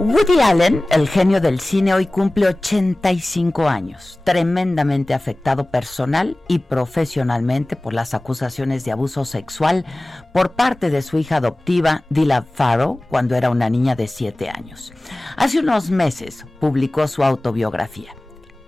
Woody Allen, el genio del cine, hoy cumple 85 años, tremendamente afectado personal y profesionalmente por las acusaciones de abuso sexual por parte de su hija adoptiva, Dylan Farrow, cuando era una niña de 7 años. Hace unos meses publicó su autobiografía,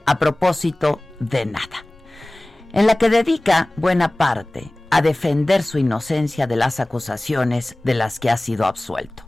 A propósito de nada, en la que dedica buena parte a defender su inocencia de las acusaciones de las que ha sido absuelto.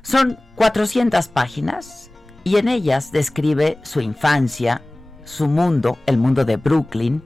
Son 400 páginas y en ellas describe su infancia, su mundo, el mundo de Brooklyn.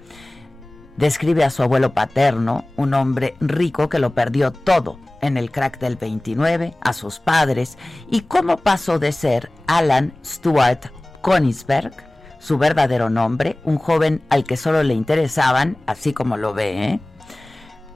Describe a su abuelo paterno, un hombre rico que lo perdió todo en el crack del 29, a sus padres, y cómo pasó de ser Alan Stuart Konigsberg, su verdadero nombre, un joven al que solo le interesaban, así como lo ve, ¿eh?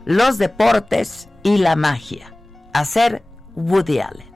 los deportes y la magia, a ser Woody Allen.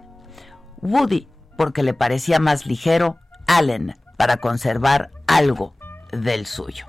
Woody porque le parecía más ligero, Allen para conservar algo del suyo.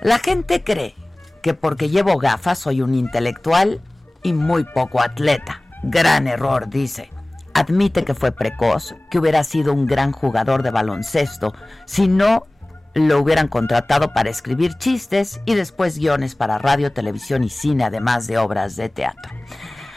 La gente cree que porque llevo gafas soy un intelectual y muy poco atleta. Gran error, dice. Admite que fue precoz, que hubiera sido un gran jugador de baloncesto si no lo hubieran contratado para escribir chistes y después guiones para radio, televisión y cine, además de obras de teatro.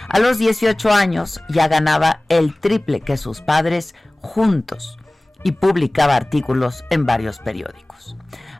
A los 18 años ya ganaba el triple que sus padres juntos y publicaba artículos en varios periódicos.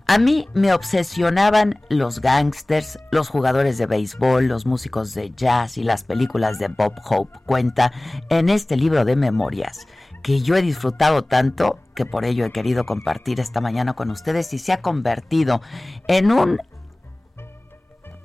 A mí me obsesionaban los gangsters, los jugadores de béisbol, los músicos de jazz y las películas de Bob Hope. Cuenta en este libro de memorias que yo he disfrutado tanto que por ello he querido compartir esta mañana con ustedes y se ha convertido en un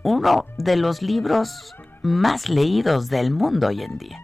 uno de los libros más leídos del mundo hoy en día.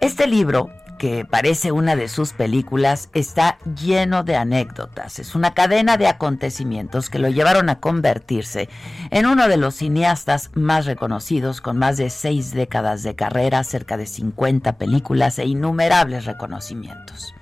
Este libro, que parece una de sus películas, está lleno de anécdotas. Es una cadena de acontecimientos que lo llevaron a convertirse en uno de los cineastas más reconocidos con más de seis décadas de carrera, cerca de 50 películas e innumerables reconocimientos.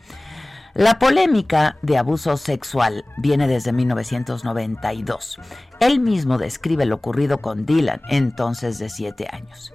La polémica de abuso sexual viene desde 1992. Él mismo describe lo ocurrido con Dylan, entonces de 7 años.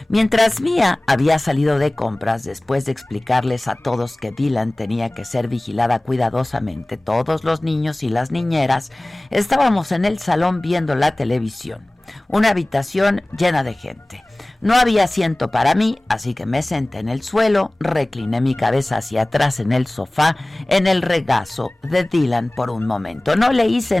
Mientras Mia había salido de compras después de explicarles a todos que Dylan tenía que ser vigilada cuidadosamente, todos los niños y las niñeras estábamos en el salón viendo la televisión. Una habitación llena de gente. No había asiento para mí, así que me senté en el suelo, recliné mi cabeza hacia atrás en el sofá, en el regazo de Dylan por un momento. No le hice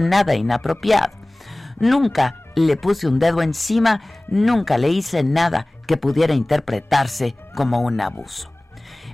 nada inapropiado. Nunca le puse un dedo encima, nunca le hice nada que pudiera interpretarse como un abuso.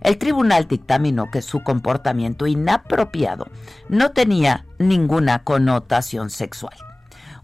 El tribunal dictaminó que su comportamiento inapropiado no tenía ninguna connotación sexual.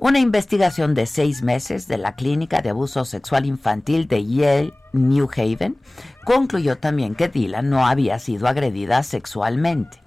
Una investigación de seis meses de la Clínica de Abuso Sexual Infantil de Yale, New Haven, concluyó también que Dylan no había sido agredida sexualmente.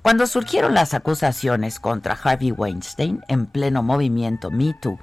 Cuando surgieron las acusaciones contra Harvey Weinstein en pleno movimiento Me Too,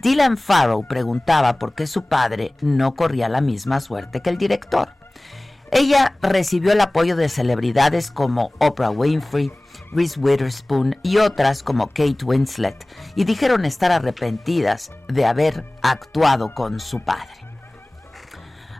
Dylan Farrow preguntaba por qué su padre no corría la misma suerte que el director. Ella recibió el apoyo de celebridades como Oprah Winfrey, Reese Witherspoon y otras como Kate Winslet, y dijeron estar arrepentidas de haber actuado con su padre.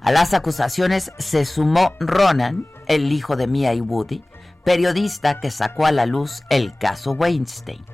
A las acusaciones se sumó Ronan, el hijo de Mia y Woody, periodista que sacó a la luz el caso Weinstein.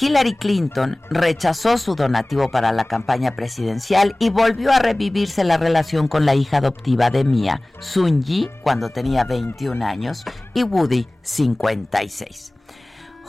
Hillary Clinton rechazó su donativo para la campaña presidencial y volvió a revivirse la relación con la hija adoptiva de Mia, Sun Yi, cuando tenía 21 años, y Woody, 56.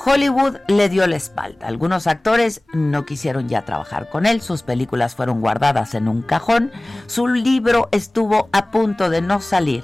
Hollywood le dio la espalda. Algunos actores no quisieron ya trabajar con él, sus películas fueron guardadas en un cajón, su libro estuvo a punto de no salir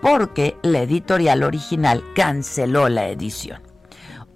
porque la editorial original canceló la edición.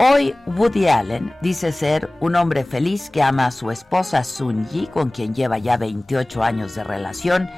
Hoy Woody Allen dice ser un hombre feliz que ama a su esposa Sun Yi, con quien lleva ya 28 años de relación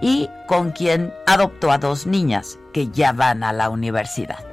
y con quien adoptó a dos niñas que ya van a la universidad.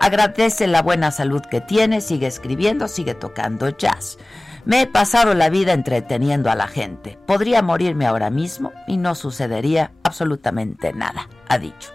Agradece la buena salud que tiene, sigue escribiendo, sigue tocando jazz. Me he pasado la vida entreteniendo a la gente. Podría morirme ahora mismo y no sucedería absolutamente nada, ha dicho.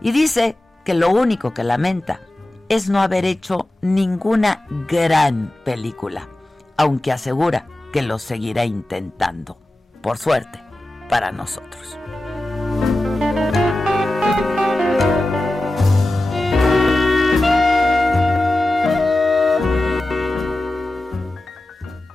Y dice que lo único que lamenta es no haber hecho ninguna gran película, aunque asegura que lo seguirá intentando. Por suerte, para nosotros.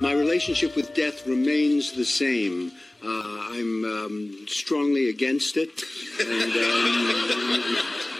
My relationship with death remains the same. Uh, I'm um, strongly against it, and um,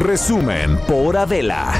Resumen por Adela.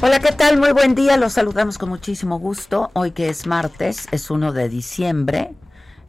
Hola, ¿qué tal? Muy buen día. Los saludamos con muchísimo gusto. Hoy que es martes, es 1 de diciembre.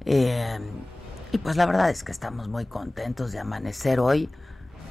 Eh, y pues la verdad es que estamos muy contentos de amanecer hoy.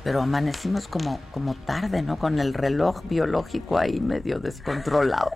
Pero amanecimos como, como tarde, ¿no? Con el reloj biológico ahí medio descontrolado.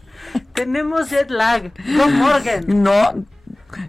Tenemos jet lag. Con Morgan. No,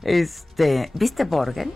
este, ¿viste Borgen?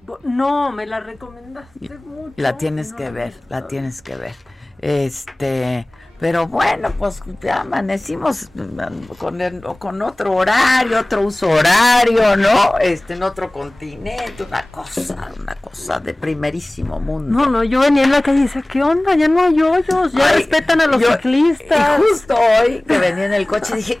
No, me la recomendaste mucho. La tienes No que ver, la tienes que ver. Este, pero bueno, pues ya amanecimos mm, con, el- con otro horario, otro uso horario, ¿no? Este, en otro continente, una cosa, una cosa de primerísimo mundo. No, no, yo venía en la calle y decía, ¿qué onda? Ya no hay hoyos, ya Ay, respetan a los yo- ciclistas. Y justo hoy que venía en el coche dije,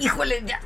híjole, ya,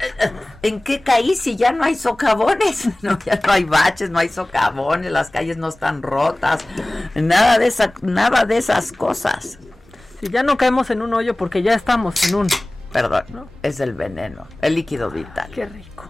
¿en qué caí si ya no hay socavones? No, ya no hay baches, no hay socavones, las calles no están rotas, nada de esa, nada de esas cosas. Si ya no caemos en un hoyo porque ya estamos en un. Perdón, ¿No? es el veneno, el líquido vital. Qué rico.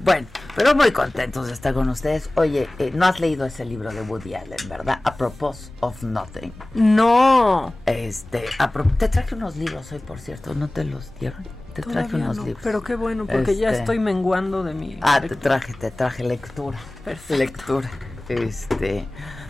Bueno, pero muy contentos de estar con ustedes. Oye, eh, no has leído ese libro de Woody Allen, ¿verdad? A Propos of Nothing. No. Este, a pro- te traje unos libros hoy, por cierto, ¿no te los dieron? Te traje unos no, libros. Pero qué bueno, porque ya Este, estoy menguando de mi. Ah, te traje, te traje lectura. Perfecto. Lectura. Este,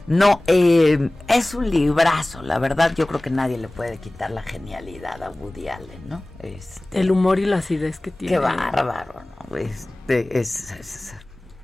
no, eh, es un librazo, la verdad. Yo creo que nadie le puede quitar la genialidad a Woody Allen, ¿no? Este, El humor y la acidez que tiene. Qué bárbaro, ¿no? Este, es, es,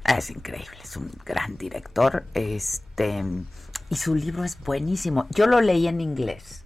es increíble, es un gran director. Este, y su libro es buenísimo. Yo lo leí en inglés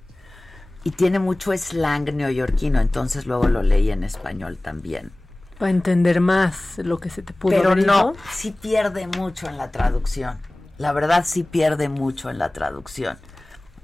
y tiene mucho slang neoyorquino, entonces luego lo leí en español también. Para entender más lo que se te pudo Pero no, sí pierde mucho en la traducción. La verdad sí pierde mucho en la traducción.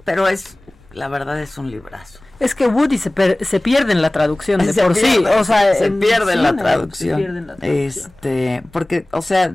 Pero es, la verdad es un librazo. Es que Woody se, per- se pierde en la traducción de Se por sí. O sea, se en pierde en la traducción. Se pierde en la traducción. Este, porque, o sea,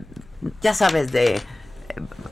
ya sabes de eh,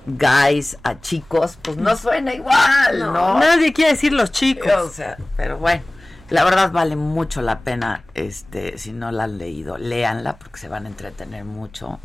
guys a chicos, pues no suena igual, ¿no? Nadie quiere decir los chicos. O sea, pero bueno, la verdad vale mucho la pena, este, si no la han leído, léanla porque se van a entretener mucho.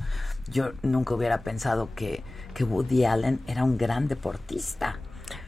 Yo nunca hubiera pensado que, que Woody Allen era un gran deportista.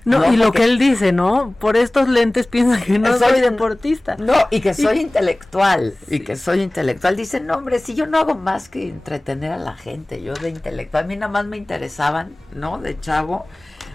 No, y lo que él dice, ¿no? Por estos lentes piensa que no Soy soy deportista. No, y que soy intelectual, y que soy intelectual. Dice, no, hombre, si yo no hago más que entretener a la gente, yo de intelectual, a mí nada más me interesaban, ¿no? De chavo,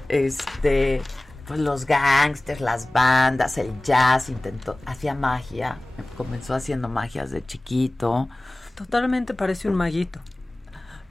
este, pues los gangsters, las bandas, el jazz, intentó, hacía magia, comenzó haciendo magias de chiquito, Totalmente parece un maguito.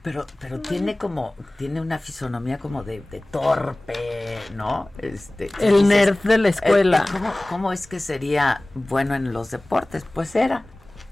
Pero, pero tiene como, tiene una fisonomía como de, de torpe, ¿no? Este, El dices, nerd de la escuela. Eh, ¿Cómo, ¿Cómo es que sería bueno en los deportes? Pues era,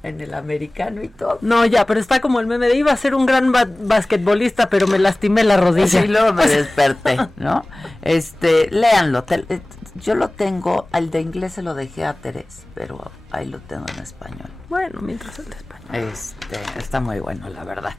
en el americano y todo. No, ya, pero está como el meme de iba a ser un gran ba- basquetbolista, pero me lastimé la rodilla. Y luego me desperté, ¿no? Este, léanlo. te- eh, yo lo tengo, al de inglés se lo dejé a Terés, pero ahí lo tengo en español. Bueno, mientras el de español. Este, está muy bueno, la verdad.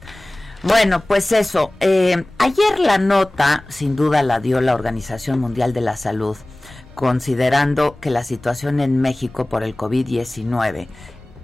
Bueno, pues eso. eh, ayer la nota, sin duda, la dio la Organización Mundial de la Salud considerando que la situación en México por el COVID-19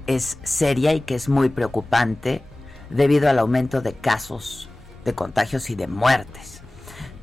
es seria y que es muy preocupante debido al aumento de casos de contagios y de muertes.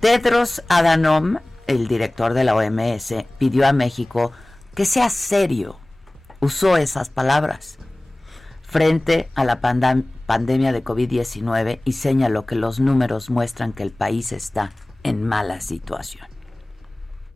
Tedros Adhanom, el director de la OMS, pidió a México que sea serio. Usó esas palabras frente a la pandemia de COVID-19 y señaló que los números muestran que el país está en mala situación.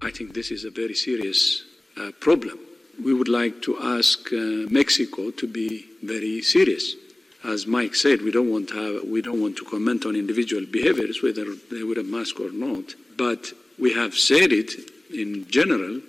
I think this is a very serious uh, problem. We would like to ask uh, Mexico to be very serious. As Mike said, we don't want to have, we don't want to comment on individual behaviors, whether they wear a mask or not. But we have said it in general.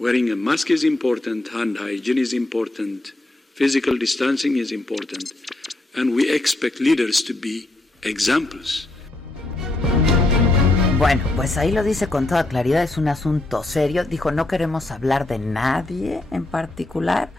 Wearing a mask is important, hand hygiene is important, physical distancing is important, and we expect leaders to be examples. Bueno, pues ahí lo dice con toda claridad, es un asunto serio. Dijo, no queremos hablar de nadie en particular,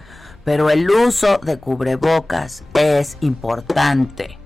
pero el uso de cubrebocas es importante.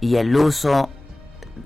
Y el uso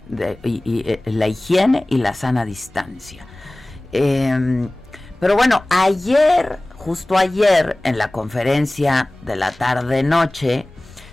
de eh, la higiene y la sana distancia. Em, pero bueno, ayer, justo ayer, en la conferencia de la tarde-noche,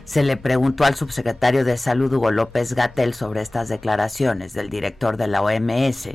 se le preguntó al subsecretario de Salud Hugo López Gatel sobre estas declaraciones del director de la OMS.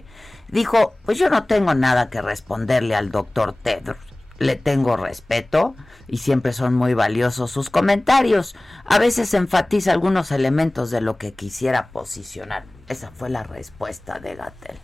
Dijo, pues yo no tengo nada que responderle al doctor Tedros. Le tengo respeto y siempre son muy valiosos sus comentarios. A veces enfatiza algunos elementos de lo que quisiera posicionar. Esa fue la respuesta de Gatel.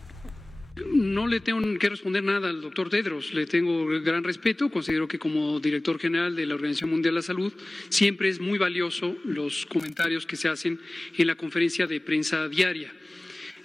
No le tengo que responder nada al doctor Tedros, le tengo gran respeto, considero que como director general de la Organización Mundial de la Salud siempre es muy valioso los comentarios que se hacen en la conferencia de prensa diaria.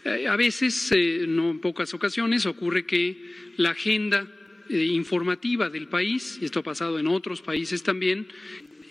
Eh, a veces, eh, no en pocas ocasiones, ocurre que la agenda eh, informativa del país, y esto ha pasado en otros países también,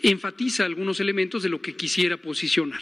enfatiza algunos elementos de lo que quisiera posicionar.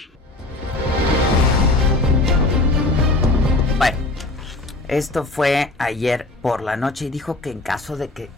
Esto fue ayer por la noche y dijo que en caso de que,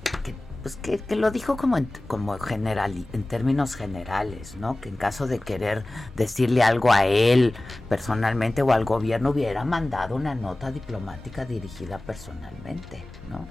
pues que, lo dijo como en, como general, en términos generales, ¿no? Que en caso de querer decirle algo a él personalmente o al gobierno hubiera mandado una nota diplomática dirigida personalmente, ¿no?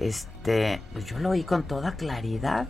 Este, pues yo lo oí con toda claridad.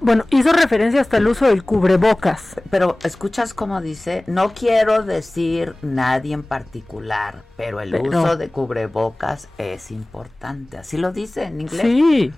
Bueno, hizo referencia hasta el uso del cubrebocas. Pero escuchas como dice, no quiero decir nadie en particular, pero el uso de cubrebocas es importante. Así lo dice en inglés. Sí.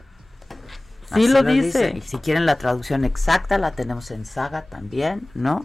Sí lo, dice. Y si quieren la traducción exacta, la tenemos en Saga también, ¿no?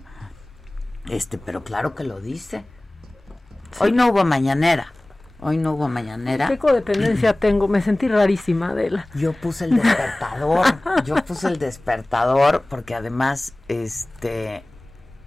Este, pero claro que lo dice. Hoy no hubo mañanera. Hoy no hubo mañanera. ¿Qué codependencia tengo? Me sentí rarísima, Adela. Yo puse el despertador. yo puse el despertador porque además, este,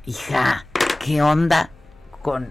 hija, ¿qué onda con,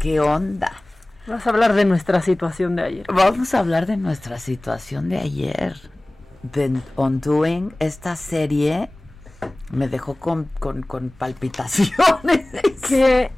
qué onda? Vas a hablar de nuestra situación de ayer. Vamos a hablar de nuestra situación de ayer. The Undoing, esta serie me dejó con, con, con palpitaciones. ¿Qué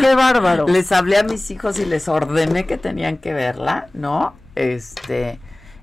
Qué bárbaro. Les hablé a mis hijos y les ordené que tenían que verla, ¿no? Este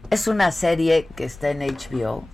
es una serie que está en HBO,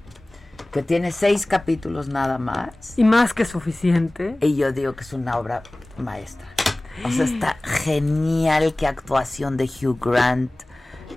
que tiene seis capítulos nada más. Y más que suficiente. Y yo digo que es una obra maestra. O sea, está genial qué actuación de Hugh Grant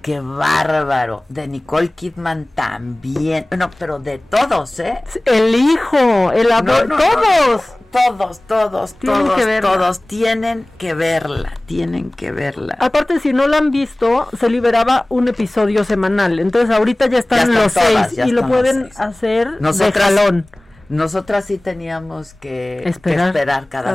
qué bárbaro. De Nicole Kidman también. No, pero de todos, ¿eh? El hijo, el abuelo, todos. todos, todos, todos, todos tienen que verla, tienen que verla. Aparte, si no la han visto, se liberaba un episodio semanal. Entonces, ahorita ya están, los seis y lo pueden hacer de jalón. Nosotras sí teníamos que esperar, cada,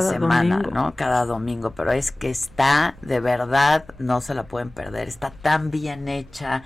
semana, ¿no? Cada domingo, pero es que está, de verdad, no se la pueden perder, está tan bien hecha,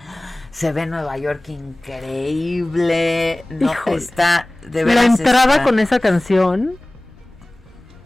se ve Nueva York increíble, no está, de verdad. La entrada con esa canción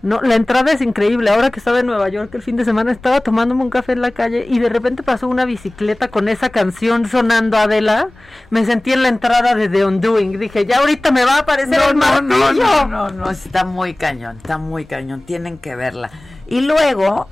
no, la entrada es increíble. Ahora que estaba en Nueva York el fin de semana, estaba tomándome un café en la calle y de repente pasó una bicicleta con esa canción sonando Adela. Me sentí en la entrada de The Undoing. Dije, ya ahorita me va a aparecer el no, No, no, no, no, está muy cañón, está muy cañón. Tienen que verla. Y luego,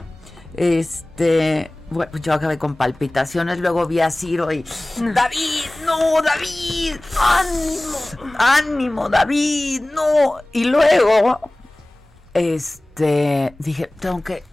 este, bueno, yo acabé con palpitaciones, luego vi a Ciro y David, no, David, ánimo, ánimo, David, no. Y luego este dije tengo que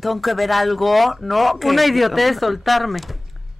tengo que ver algo no una idiotez soltarme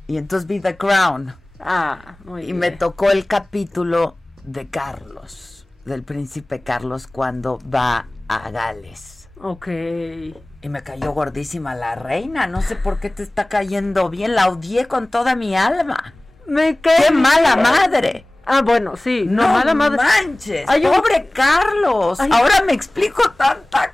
y entonces vi The Crown Ah, muy y bien. me tocó el capítulo de Carlos, del príncipe Carlos, cuando va a Gales. Ok. Y me cayó gordísima la reina. No sé por qué te está cayendo bien. La odié con toda mi alma. Me cae ¡Qué mala madre! Ah, bueno, sí. No, mala madre. manches. Un- Pobre Carlos. Hay- Ahora me explico tanta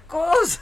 cosa.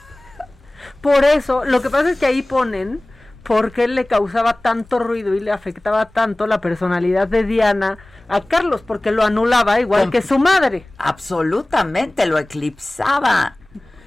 Por eso, lo que pasa es que ahí ponen por qué le causaba tanto ruido y le afectaba tanto la personalidad de Diana a Carlos, porque lo anulaba igual Com- que su madre. Absolutamente lo eclipsaba.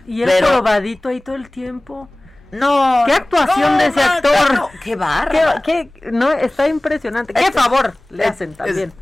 Y él Pero- probadito ahí todo el tiempo. No. ¿Qué actuación no, de ese actor? no, qué ¿Qué, barra. qué- no, está impresionante. ¿Qué Este- favor le es- hacen es- también?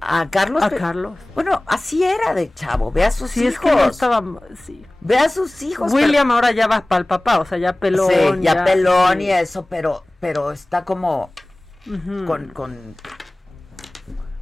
A Carlos. A que- Carlos. Bueno, así era de chavo. Ve a sus Sí, es hijos. que no estaba... Sí. Ve a sus hijos. William ahora ya va para el papá, o sea, ya pelón. sí, ya, pelón sí. y eso, pero, pero está como con, con.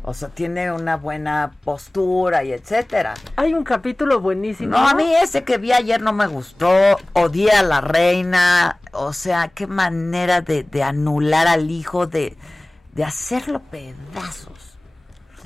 O sea, tiene una buena postura y etcétera. Hay un capítulo buenísimo. No, a mí ese que vi ayer no me gustó. Odié a la reina. O sea, qué manera de, de anular al hijo, de, de hacerlo pedazos.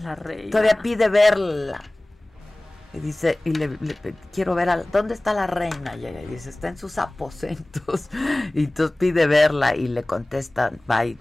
La reina. Todavía pide verla. Y dice, y le, le- quiero ver, a, ¿dónde está la reina? Llega y dice, está en sus aposentos. Y entonces pide verla y le contesta, va, y-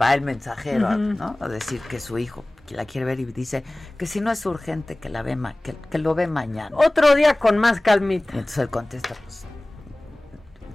va el mensajero. ¿no? A decir que su hijo que la quiere ver y dice que si no es urgente que la ve ma- que, que lo ve mañana. Otro día con más calmita. Y entonces él contesta, pues,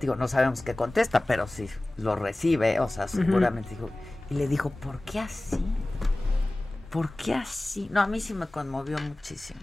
digo, no sabemos qué contesta, pero sí lo recibe, o sea, seguramente dijo, y le dijo, ¿por qué así? ¿Por qué así? No, a mí sí me conmovió muchísimo.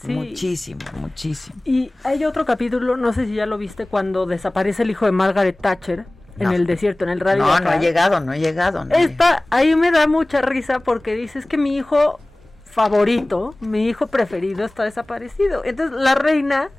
Sí. Muchísimo, muchísimo. Y hay otro capítulo, no sé si ya lo viste, cuando desaparece el hijo de Margaret Thatcher en el desierto, en el radio. No, no he llegado, no he llegado. no Esta, ahí me da mucha risa porque dices que mi hijo favorito, mi hijo preferido está desaparecido. Entonces la reina,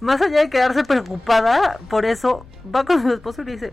más allá de quedarse preocupada, por eso va con su esposo y le dice,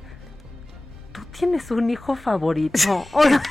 tú tienes un hijo favorito. O sea,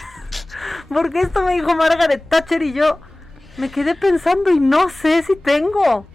porque esto me dijo Margaret Thatcher y yo me quedé pensando y no sé si tengo.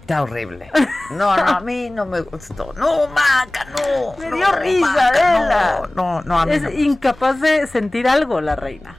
Está horrible. No, no, a mí no me gustó. No, Maca, no. Me no, dio risa, Maca, Adela. No, no, no, a mí Es no incapaz de sentir algo la reina.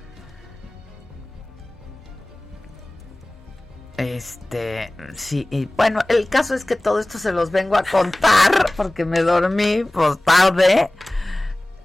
Este, sí, y bueno, el caso es que todo esto se los vengo a contar porque me dormí pues tarde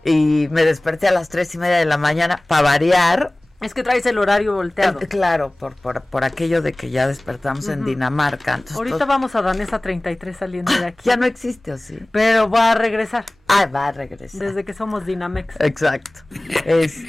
y me desperté a las tres y media de la mañana para variar. Es que traes el horario volteado. Eh, claro, por, por, por aquello de que ya despertamos en Dinamarca. Entonces, Ahorita vamos a Danesa 33 saliendo de aquí. ya no existe, ¿o sí? Pero va a regresar Ah, va a regresar. desde que somos Dinamex. Exacto. Es...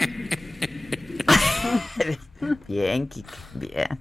bien, Kike, bien.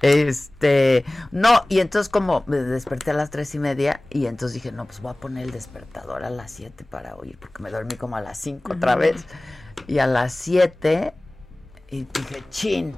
Este, no, y entonces como me desperté a las tres y media y entonces dije, no, pues voy a poner el despertador a las siete para oír, porque me dormí como a las cinco otra vez. Y a las siete, y dije, chin.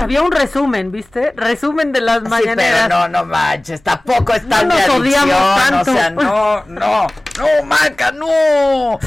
Había un resumen, ¿viste? Resumen de las Sí, mañaneras. pero no, no manches, tampoco está No mi nos odiamos adicción, tanto. O sea, no, no, no, Maca, no.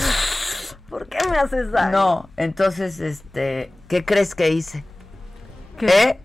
¿Por qué me haces daño? No, entonces, este, ¿qué crees que hice? ¿Qué? ¿Eh?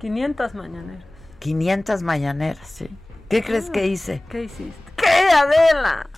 500 mañaneras. 500 mañaneras, sí. ¿Qué crees que hice? ¿Qué hiciste? ¿Qué, Adela?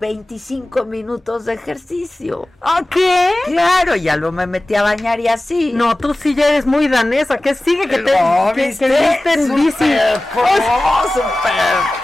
25 minutos de ejercicio. ¿Ah, qué? Claro, ya lo me metí a bañar y así. No, tú sí ya eres muy danesa. ¿Qué sigue que te No, que, ¿viste? que viste en bici? Super pro, super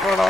pro.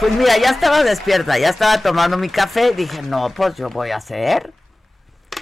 Pues mira, ya estaba despierta, ya estaba tomando mi café. Dije, no, pues yo voy a hacer.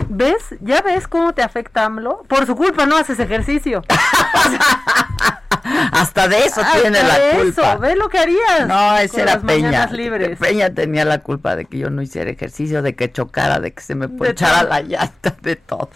¿Ves? ¿Ya ves cómo te afecta AMLO? Por su culpa no haces ejercicio. Hasta de eso tiene Hasta la de culpa. Eso, ¿ves lo que harías? No, ese con era las Peña. libres. Peña tenía la culpa de que yo no hiciera ejercicio, de que chocara, de que se me ponchara la llanta, de todo.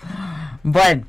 Bueno,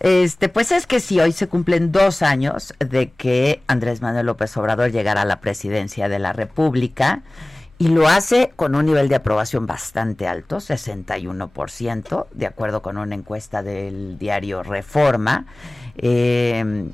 este, pues es que sí, hoy se cumplen dos años de que Andrés Manuel López Obrador llegara a la presidencia de la República y lo hace con un nivel de aprobación bastante alto, 61%, de acuerdo con una encuesta del diario Reforma. Eh,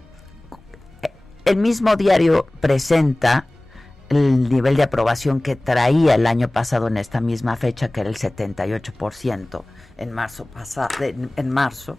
el mismo diario presenta el nivel de aprobación que traía el año pasado en esta misma fecha, que era el 78% en marzo pasado, en, marzo.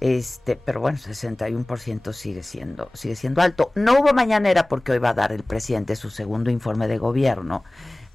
Este, pero bueno, 61% sigue siendo sigue siendo alto. No hubo mañanera porque hoy va a dar el presidente su segundo informe de gobierno.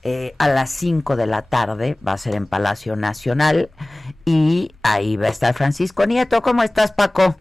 eh, a las 5 de la tarde, va a ser en Palacio Nacional y ahí va a estar Francisco Nieto. ¿Cómo estás, Paco?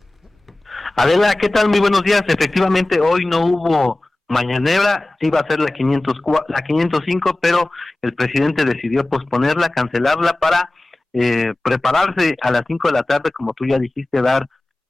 Adela, ¿qué tal? Muy buenos días. Efectivamente, hoy no hubo mañanera, iba a ser la, 500, la 505, pero el presidente decidió posponerla, cancelarla para eh, prepararse a las 5 de la tarde, como tú ya dijiste, dar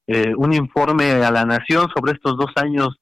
eh, un informe a la nación sobre estos dos años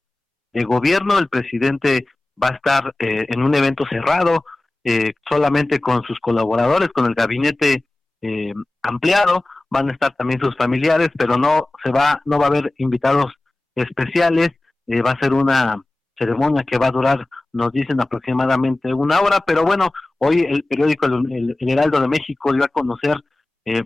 de gobierno. El presidente va a estar eh, en un evento cerrado, eh, solamente con sus colaboradores, con el gabinete eh, ampliado, van a estar también sus familiares, pero no se va, no va a haber invitados especiales, eh, va a ser una ceremonia que va a durar, nos dicen aproximadamente una hora, pero bueno, hoy el periódico El, Heraldo de México dio a conocer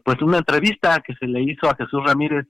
pues una entrevista que se le hizo a Jesús Ramírez,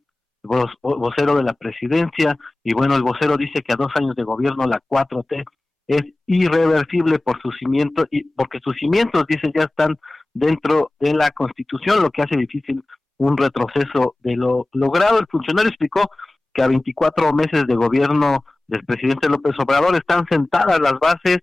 vocero de la presidencia, y bueno, el vocero dice que a dos años de gobierno la 4T es irreversible por sus cimientos y porque sus cimientos dice ya están dentro de la Constitución, lo que hace difícil un retroceso de lo logrado. El funcionario explicó que a 24 meses de gobierno del presidente López Obrador están sentadas las bases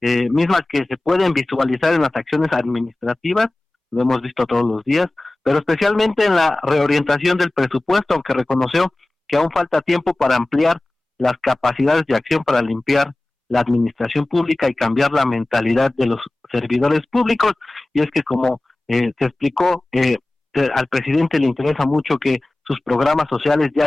eh, mismas que se pueden visualizar en las acciones administrativas, lo hemos visto todos los días, pero especialmente en la reorientación del presupuesto, aunque reconoció que aún falta tiempo para ampliar las capacidades de acción para limpiar la administración pública y cambiar la mentalidad de los servidores públicos. Y es que como eh, se explicó, eh, al presidente le interesa mucho que sus programas sociales ya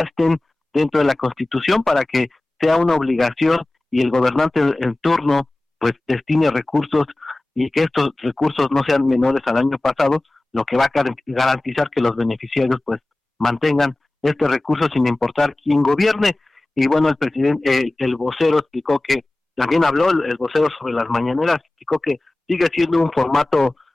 estén dentro de la Constitución para que sea una obligación y el gobernante en turno pues destine recursos y que estos recursos no sean menores al año pasado, lo que va a garantizar que los beneficiarios pues mantengan este recurso sin importar quién gobierne. Y bueno, el presidente, el vocero explicó que también habló el, vocero sobre las mañaneras, explicó que sigue siendo un formato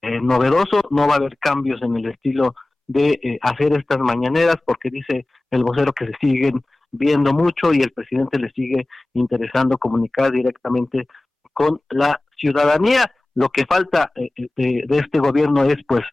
eh, novedoso, no va a haber cambios en el estilo de eh, hacer estas mañaneras, porque dice el vocero que se siguen viendo mucho y el presidente le sigue interesando comunicar directamente con la ciudadanía. Lo que falta eh, de, este gobierno es pues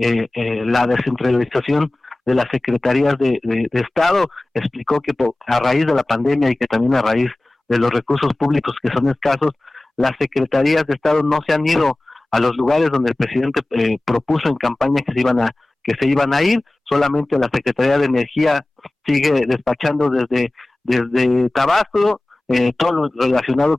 la descentralización de las secretarías de, Estado. Explicó que a raíz de la pandemia y que también a raíz de los recursos públicos que son escasos, las secretarías de Estado no se han ido a los lugares donde el presidente eh, propuso en campaña que se iban a que se iban a ir, solamente la Secretaría de Energía sigue despachando desde desde Tabasco, eh, todo lo relacionado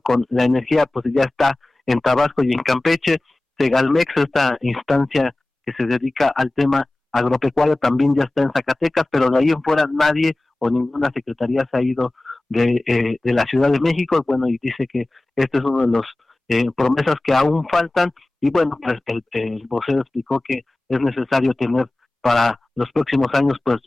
con la energía pues ya está en Tabasco y en Campeche, Segalmex, esta instancia que se dedica al tema agropecuario también ya está en Zacatecas, pero de ahí en fuera nadie o ninguna secretaría se ha ido de, eh, de la Ciudad de México, bueno, y dice que este es uno de los eh, promesas que aún faltan, y bueno, pues el, vocero explicó que es necesario tener para los próximos años pues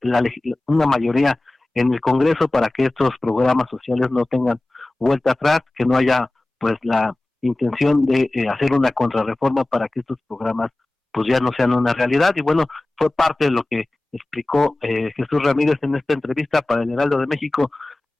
la, una mayoría en el Congreso para que estos programas sociales no tengan vuelta atrás, que no haya pues la intención de eh, hacer una contrarreforma para que estos programas pues ya no sean una realidad y bueno fue parte de lo que explicó eh, Jesús Ramírez en esta entrevista para el Heraldo de México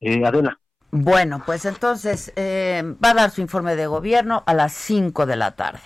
eh, Adela. Bueno, pues entonces eh, va a dar su informe de gobierno a las 5 de la tarde.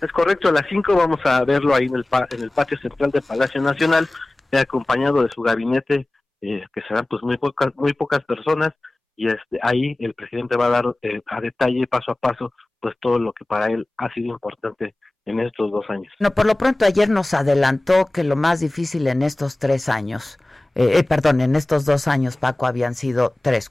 Es correcto, a las 5 vamos a verlo ahí en el, en el patio central del Palacio Nacional, acompañado de su gabinete, eh, que serán pues muy pocas, muy pocas personas, y este, ahí el presidente va a dar a detalle, paso a paso, pues todo lo que para él ha sido importante en estos dos años. No, por lo pronto ayer nos adelantó que lo más difícil en estos tres años eh, eh, perdón, en estos dos años, Paco, habían sido tres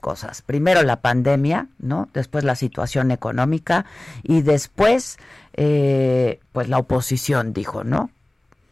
cosas. Primero la pandemia, ¿no? Después la situación económica y después, eh, pues la oposición, dijo, ¿no?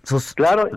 Sus, claro.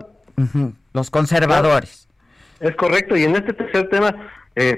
los conservadores. Es correcto. Y en este tercer tema,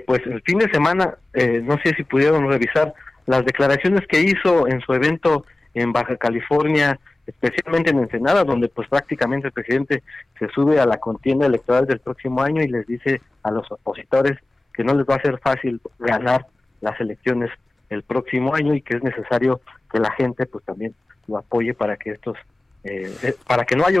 pues el fin de semana, no sé si pudieron revisar las declaraciones que hizo en su evento en Baja California especialmente en Ensenada, donde pues prácticamente el presidente se sube a la contienda electoral del próximo año y les dice a los opositores que no les va a ser fácil ganar las elecciones el próximo año y que es necesario que la gente pues también lo apoye para que estos eh, para que no haya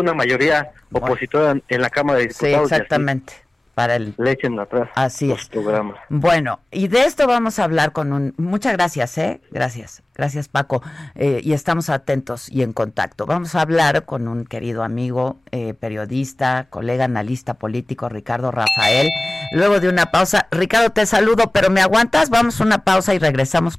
una mayoría opositora en la Cámara de Diputados. Sí, exactamente para el le echen atrás así los es. programas. bueno y de esto vamos a hablar con un muchas gracias eh gracias gracias Paco. Eh, y estamos atentos y en contacto. Vamos a hablar con un querido amigo eh, periodista colega analista político Ricardo Rafael. Luego de una pausa Ricardo te saludo pero me aguantas vamos a una pausa y regresamos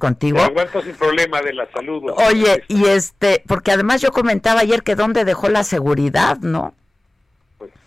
contigo. Te aguanto sin problema de la salud. Oye, y este, porque además yo comentaba ayer que dónde dejó la seguridad, ¿no?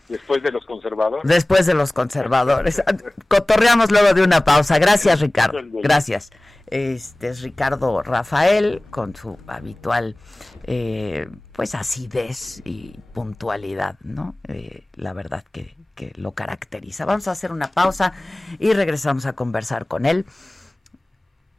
Después de los conservadores. Después de los conservadores. Cotorreamos luego de una pausa. Gracias, Ricardo. Gracias. Este es Ricardo Rafael con su habitual, eh, pues, acidez y puntualidad, ¿no? Eh, la verdad que, que lo caracteriza. Vamos a hacer una pausa y regresamos a conversar con él.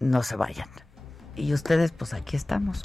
No se vayan. Y ustedes, pues aquí estamos.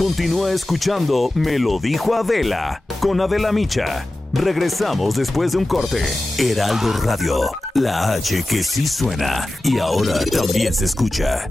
Continúa escuchando Me lo dijo Adela con Adela Micha. Regresamos después de un corte. Heraldo Radio, la H que sí suena y ahora también se escucha.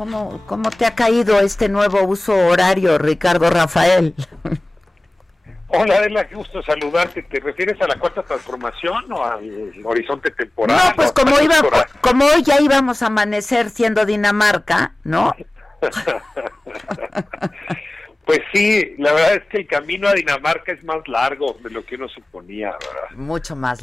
¿Cómo, ¿Cómo te ha caído este nuevo uso horario, Ricardo Rafael? Hola Adela, qué gusto saludarte. ¿Te refieres a la cuarta transformación o al horizonte temporal? No, pues como iba, como hoy ya íbamos a amanecer siendo Dinamarca, ¿no? pues sí, la verdad es que el camino a Dinamarca es más largo de lo que uno suponía, ¿verdad? Mucho más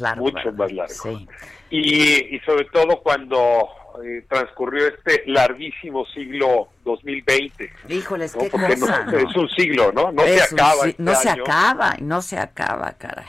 largo. Mucho ¿verdad? más largo. Sí. Y, y sobre todo cuando eh, transcurrió este larguísimo siglo 2020. Híjoles, ¿no? qué Porque cosa. no- es un siglo, ¿no? No Es se acaba. si- este no se acaba, no se acaba, caray.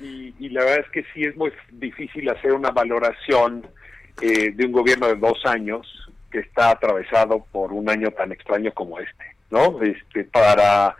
Y, y la verdad es que sí es muy difícil hacer una valoración eh, de un gobierno de dos años que está atravesado por un año tan extraño como este, ¿no? Este, para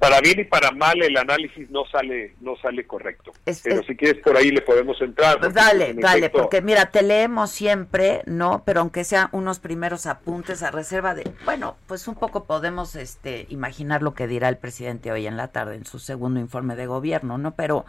para bien y para mal el análisis no sale no sale correcto. Es- Pero es- si quieres por ahí le podemos entrar. Pues dale, en dale, efecto, porque mira, te leemos siempre, ¿no? Pero aunque sean unos primeros apuntes a reserva de, bueno, pues un poco podemos este imaginar lo que dirá el presidente hoy en la tarde en su segundo informe de gobierno, ¿no? Pero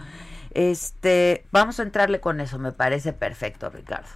este, vamos a entrarle con eso, me parece perfecto, Ricardo.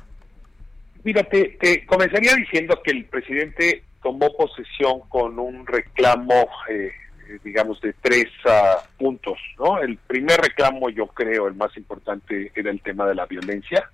Mira, te, te comenzaría diciendo que el presidente tomó posesión con un reclamo, eh, digamos, de tres ah, puntos, ¿no? El primer reclamo, yo creo, el más importante, era el tema de la violencia.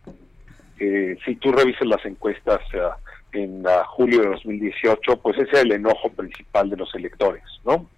Eh, si tú revisas las encuestas ah, en ah, julio de 2018, pues ese es el enojo principal de los electores, ¿no?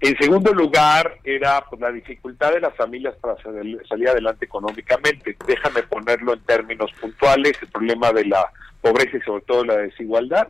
En segundo lugar, era pues, la dificultad de las familias para sal- salir adelante económicamente. Déjame ponerlo en términos puntuales, el problema de la pobreza y sobre todo la desigualdad.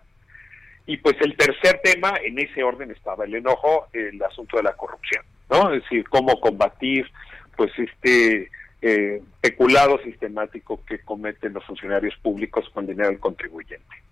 Y pues el tercer tema, en ese orden estaba el enojo, el asunto de la corrupción, ¿no? Es decir, cómo combatir pues este eh, peculado sistemático que cometen los funcionarios públicos con dinero del contribuyente.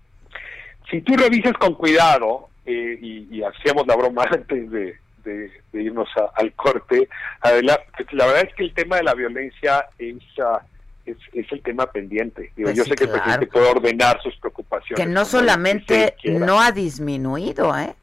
Si tú revisas con cuidado, eh, y, hacíamos la broma antes de, de- irnos al corte, Adela, pues, la verdad es que el tema de la violencia es, ah, es, es el tema pendiente. Digo, Pues yo sí, sé que el presidente puede ordenar sus preocupaciones. Que no solamente no ha disminuido, ¿eh?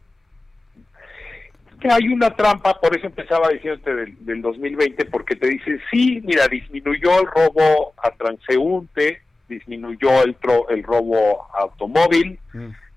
que hay una trampa, por eso empezaba diciéndote del, del 2020, porque te dice, sí, mira, disminuyó el robo a transeúnte, disminuyó el, tro- el robo a automóvil,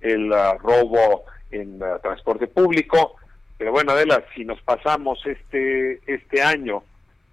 el ah, robo en ah, transporte público, pero bueno, Adela, si nos pasamos este este año,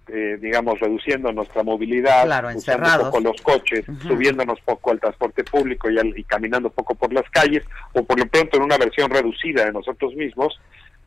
eh, digamos, reduciendo nuestra movilidad, Claro, usando encerrados. poco los coches, subiéndonos poco al transporte público y, al- y caminando poco por las calles, o por lo pronto en una versión reducida de nosotros mismos,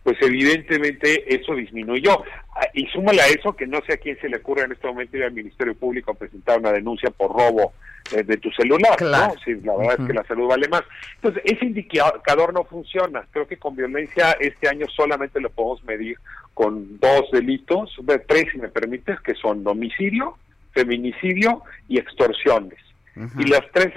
pues evidentemente eso disminuyó. Ah, y súmale a eso que no sé a quién se le ocurre en este momento ir al Ministerio Público a presentar una denuncia por robo eh, de tu celular, ¿no? Sí, la verdad es que la salud vale más. Entonces, ese indicador no funciona. Creo que con violencia este año solamente lo podemos medir con dos delitos, tres si me permites, que son homicidio, feminicidio y extorsiones y las tres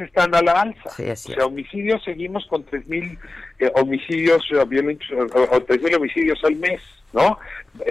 están a la alza. o sea, homicidios seguimos con 3.000 eh, homicidios eh, violentos, o, 3.000 homicidios al mes, ¿no?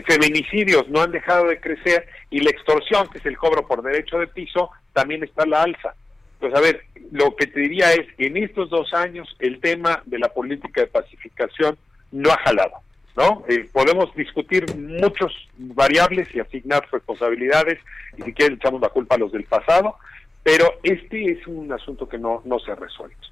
Feminicidios no han dejado de crecer y la extorsión, que es el cobro por derecho de piso, también está a la alza. Pues a ver, lo que te diría es, en estos dos años el tema de la política de pacificación no ha jalado. ¿no? Eh, podemos discutir muchos variables y asignar responsabilidades y si quieren echamos la culpa a los del pasado, pero este es un asunto que no, no se ha resuelto.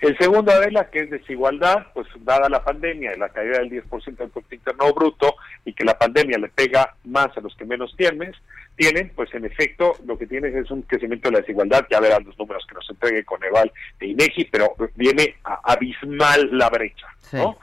El segundo, Adela, que es desigualdad, pues dada la pandemia y la caída del 10% del Producto Interno Bruto y que la pandemia le pega más a los que menos tienen, tienen, pues en efecto lo que tienes es un crecimiento de la desigualdad, ya verán los números que nos entregue Coneval de INEGI, pero viene a abismal la brecha, ¿no?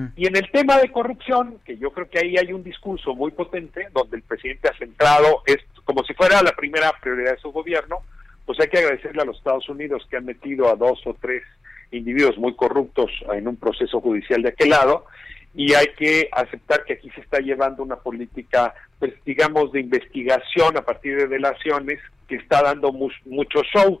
Y en el tema de corrupción, que yo creo que ahí hay un discurso muy potente, donde el presidente ha centrado, es como si fuera la primera prioridad de su gobierno, pues hay que agradecerle a los Estados Unidos que han metido a dos o tres individuos muy corruptos en un proceso judicial de aquel lado y hay que aceptar que aquí se está llevando una política, pues digamos, de investigación a partir de delaciones que está dando mucho show,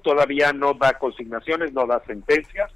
todavía no da consignaciones, no da sentencias,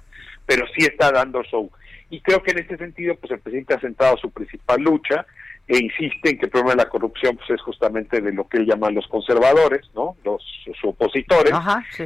pero sí está dando show. Y creo que en este sentido, pues el presidente ha centrado su principal lucha e insiste en que el problema de la corrupción pues, es justamente de lo que él llama los conservadores, ¿no? Los, opositores.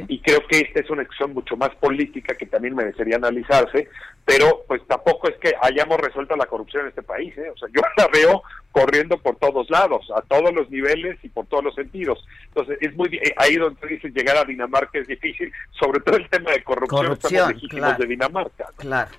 Y creo que esta es una acción mucho más política que también merecería analizarse, pero pues tampoco es que hayamos resuelto la corrupción en este país, ¿eh? O sea, yo la veo corriendo por todos lados, a todos los niveles y por todos los sentidos. Entonces, es muy eh, ahí donde dices llegar a Dinamarca es difícil, sobre todo el tema de corrupción, corrupción estamos de Dinamarca. Claro.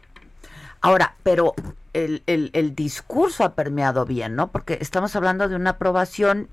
Ahora, pero el, el, el, discurso ha permeado bien, ¿no? Porque estamos hablando de una aprobación,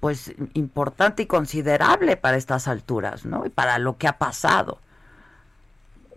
pues, importante y considerable para estas alturas, ¿no? Y para lo que ha pasado.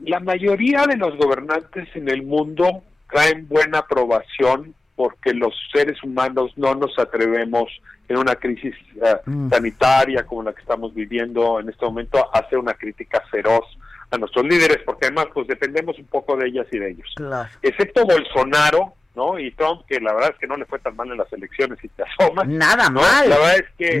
La mayoría de los gobernantes en el mundo traen buena aprobación porque los seres humanos no nos atrevemos en una crisis eh, mm. sanitaria como la que estamos viviendo en este momento a hacer una crítica feroz a nuestros líderes, porque además pues dependemos un poco de ellas y de ellos. Excepto Bolsonaro, ¿no? Y Trump, que la verdad es que no le fue tan mal en las elecciones y te asomas. Nada mal. La verdad es que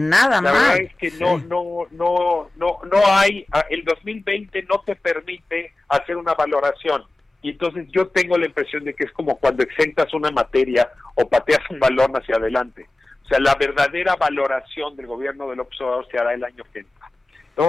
nada la mal. verdad es que no no no no no hay el 2020 no te permite hacer una valoración. Y entonces yo tengo la impresión de que es como cuando exentas una materia o pateas un balón hacia adelante. O sea, la verdadera valoración del gobierno del observador se hará el año que entra.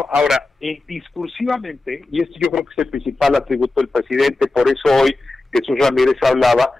Ahora, eh, discursivamente, y esto yo creo que es el principal atributo del presidente, por eso hoy Jesús Ramírez hablaba,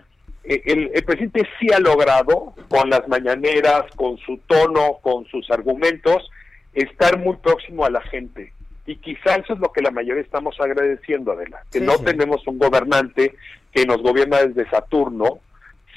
eh, el, presidente sí ha logrado, con las mañaneras, con su tono, con sus argumentos, estar muy próximo a la gente. Y quizá eso es lo que la mayoría estamos agradeciendo, Adela, que no tenemos un gobernante que nos gobierna desde Saturno,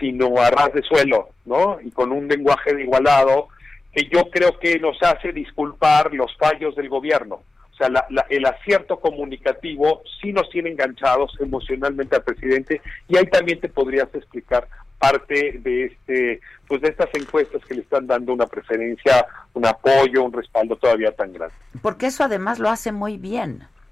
sino a ras de suelo, ¿no? Y con un lenguaje de igualado, que yo creo que nos hace disculpar los fallos del gobierno. O sea, el acierto comunicativo sí nos tiene enganchados emocionalmente al presidente y ahí también te podrías explicar parte de este pues de estas encuestas que le están dando una preferencia, un apoyo, un respaldo todavía tan grande. Porque eso además lo hace muy bien.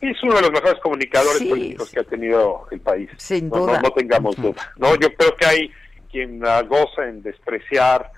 Es uno de los mejores comunicadores políticos que ha tenido el país. Sin duda. No, tengamos duda. No, yo creo que hay quien goza en despreciar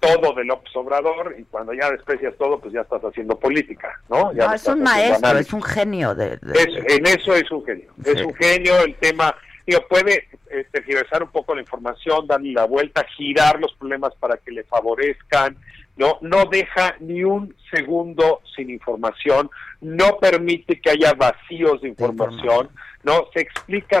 todo de López Obrador y cuando ya desprecias todo, pues ya estás haciendo política, ¿no? Ya no, es un maestro, es un genio. De, en eso es un genio. Es un genio el tema, digo, puede tergiversar un poco la información, darle la vuelta, girar los problemas para que le favorezcan, no no deja ni un segundo sin información, no permite que haya vacíos de información, no se explica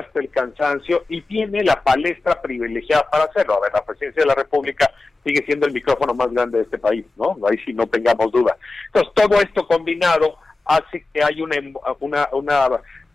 hasta el cansancio y tiene la palestra privilegiada para hacerlo. A ver, la presidencia de la República sigue siendo el micrófono más grande de este país, ¿no? Ahí sí no tengamos duda. Entonces, todo esto combinado hace que hay una, una, una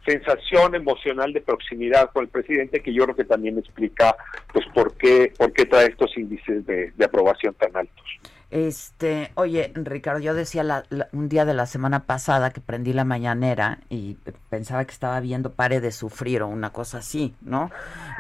sensación emocional de proximidad con el presidente que yo creo que también explica pues por qué por qué trae estos índices de, de aprobación tan altos. Este, oye, Ricardo, yo decía un día de la semana pasada que prendí la mañanera y pensaba que estaba viendo Pare de Sufrir o una cosa así, ¿no?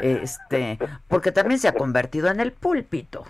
Este, porque también se ha convertido en el púlpito.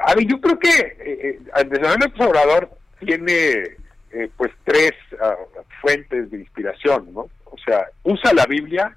A ver, yo creo que eh, eh, Obrador tiene eh, pues tres ah, fuentes de inspiración, ¿no? O sea, usa la Biblia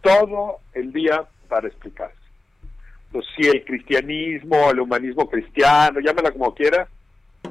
todo el día para explicarse. Entonces, si el cristianismo, el humanismo cristiano, llámala como quiera,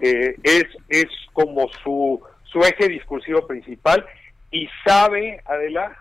eh, es, es como su, su eje discursivo principal y sabe, Adela,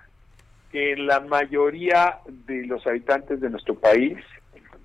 que la mayoría de los habitantes de nuestro país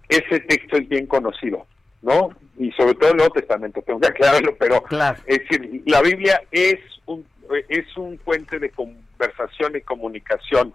ese texto es bien conocido. ¿no? Y sobre todo el Nuevo Testamento, tengo que aclararlo, pero es decir, la Biblia es un, es un puente de conversación y comunicación.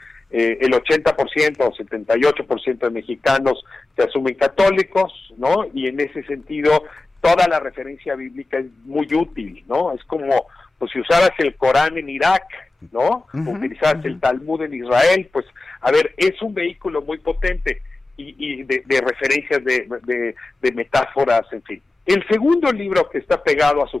Eh, el 80% o 78% de mexicanos se asumen católicos, ¿no? Y en ese sentido, toda la referencia bíblica es muy útil, ¿no? Es como pues, si usaras el Corán en Irak, ¿no? Utilizaras el Talmud en Israel, pues, a ver, es un vehículo muy potente y, de, referencias de, metáforas, en fin. El segundo libro que está pegado a su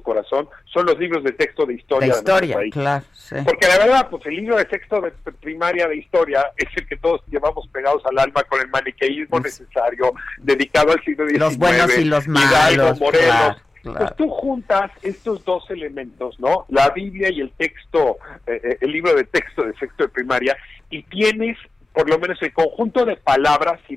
corazón son los libros de texto de historia. De historia, claro. Porque la verdad, pues el libro de texto de primaria de historia es el que todos llevamos pegados al alma con el maniqueísmo necesario, dedicado al siglo XIX. Los buenos y los malos. Morelos. Pues tú juntas estos dos elementos, ¿no? La Biblia y el texto, eh, eh, el libro de texto de sexto de primaria, y tienes por lo menos el conjunto de palabras y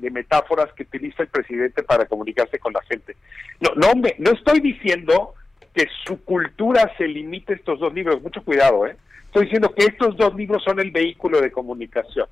de metáforas que utiliza el presidente para comunicarse con la gente. No, no, me, no estoy diciendo que su cultura se limite a estos dos libros, mucho cuidado, ¿eh? Estoy diciendo que estos dos libros son el vehículo de comunicación.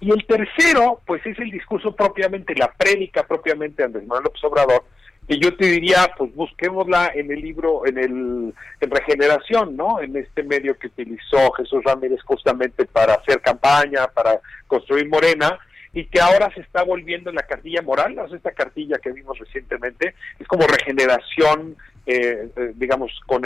Y el tercero, pues es el discurso propiamente, la prédica propiamente de Andrés Manuel López Obrador, que yo te diría, pues busquémosla en el libro, en el en Regeneración, ¿no? En este medio que utilizó Jesús Ramírez justamente para hacer campaña, para construir Morena, y que ahora se está volviendo en la cartilla moral, o sea, esta cartilla que vimos recientemente, es como regeneración, eh, eh, digamos, con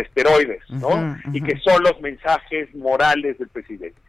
esteroides, ¿no? Y que son los mensajes morales del presidente.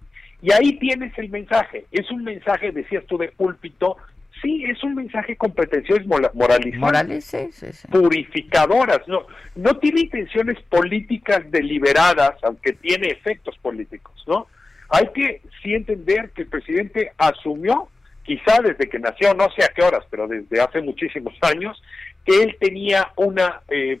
Y ahí tienes el mensaje, es un mensaje, decías tú, de púlpito, sí, es un mensaje con pretensiones moralizantes, purificadoras, no, no tiene intenciones políticas deliberadas, aunque tiene efectos políticos, ¿no? Hay que sí entender que el presidente asumió, quizá desde que nació, no sé a qué horas, pero desde hace muchísimos años, que él tenía un eh,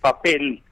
papel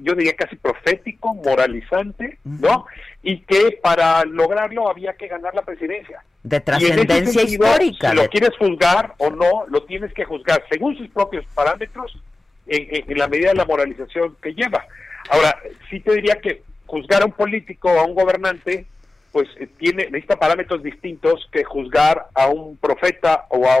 yo diría casi profético, moralizante, ¿no? Y que para lograrlo había que ganar la presidencia. De trascendencia histórica. Si lo quieres juzgar o no, lo tienes que juzgar según sus propios parámetros en, la medida de la moralización que lleva. Ahora, sí te diría que juzgar a un político o a un gobernante pues eh, tiene necesita parámetros distintos que juzgar a un profeta o a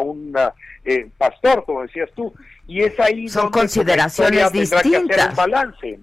un eh, pastor, como decías tú. Y es ahí son consideraciones distintas.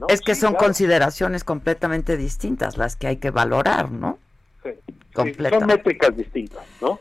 Es que son consideraciones completamente distintas las que hay que valorar, ¿no? Sí, son métricas distintas, ¿no?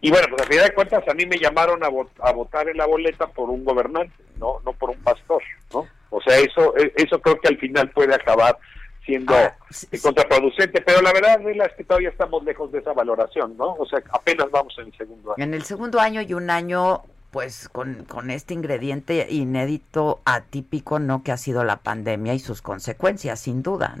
Y bueno, pues a final de cuentas a mí me llamaron a, a votar en la boleta por un gobernante, no no por un pastor, ¿no? O sea, eso e, eso creo que al final puede acabar siendo ah, contraproducente, pero la verdad es que todavía estamos lejos de esa valoración, ¿no? O sea, apenas vamos en el segundo año. En el segundo año y un año, pues, con, con este ingrediente inédito, atípico, ¿no? Que ha sido la pandemia y sus consecuencias, sin duda,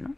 ¿no?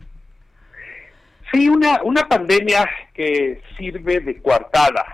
Sí, una, una pandemia que sirve de coartada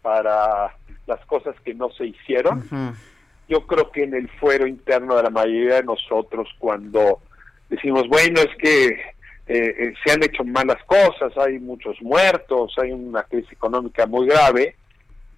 para las cosas que no se hicieron. Yo creo que en el fuero interno de la mayoría de nosotros, cuando decimos, bueno, es que eh, eh, se han hecho malas cosas, hay muchos muertos, hay una crisis económica muy grave,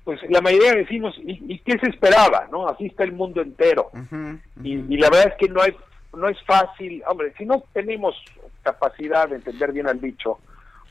pues la mayoría decimos, ¿y, qué se esperaba? no Así está el mundo entero. Y, la verdad es que no, hay, no es fácil, hombre, si no tenemos capacidad de entender bien al dicho,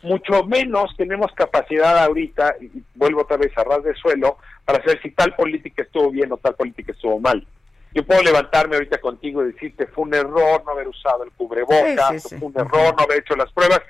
mucho menos tenemos capacidad ahorita, y vuelvo otra vez a ras de suelo, para saber si tal política estuvo bien o tal política estuvo mal. Yo puedo levantarme ahorita contigo y decirte fue un error no haber usado el cubrebocas, fue un error no haber hecho las pruebas,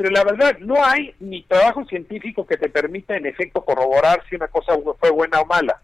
pero la verdad no hay ni trabajo científico que te permita en efecto corroborar si una cosa fue buena o mala.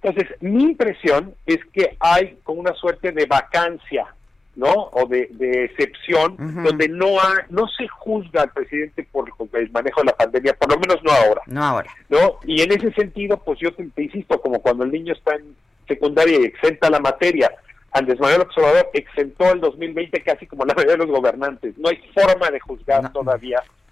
Entonces, mi impresión es que hay como una suerte de vacancia, ¿no? O de, excepción, donde no no se juzga al presidente por el manejo de la pandemia, por lo menos no ahora. No ahora. ¿No? Y en ese sentido, pues yo te insisto, como cuando el niño está en secundaria y exenta la materia. Andrés Manuel Observador exentó el 2020 casi como la mayoría de los gobernantes. No hay forma de juzgar todavía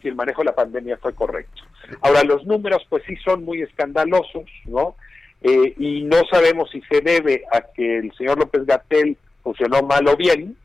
si el manejo de la pandemia fue correcto. Ahora, los números pues sí son muy escandalosos, ¿no? Eh, y no sabemos si se debe a que el señor López Gatel funcionó mal o bien,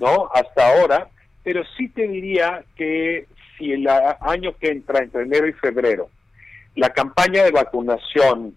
¿no? Hasta ahora, pero sí te diría que si el año que entra, entre enero y febrero, la campaña de vacunación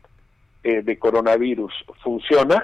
eh, de coronavirus funciona,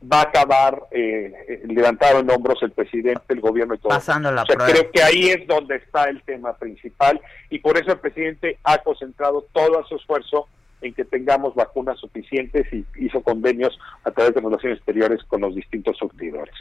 va a acabar eh, levantado en hombros el presidente, el gobierno y todo. Pasando la Creo que ahí es donde está el tema principal y por eso el presidente ha concentrado todo su esfuerzo en que tengamos vacunas suficientes y hizo convenios a través de relaciones exteriores con los distintos surtidores.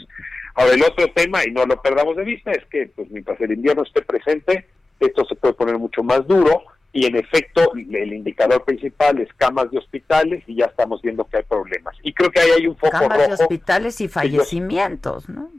Ahora, el otro tema, y no lo perdamos de vista, es que pues mientras el invierno esté presente, esto se puede poner mucho más duro y en efecto el indicador principal es camas de hospitales y ya estamos viendo que hay problemas. Y creo que ahí hay un foco rojo. Camas de hospitales y fallecimientos, ¿no?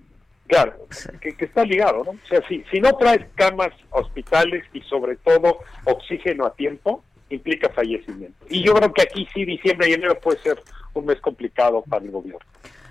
Claro, que, está ligado, ¿no? O sea, si, si no traes camas, hospitales y sobre todo oxígeno a tiempo, implica fallecimiento. Y yo creo que aquí sí, diciembre y enero puede ser un mes complicado para el gobierno.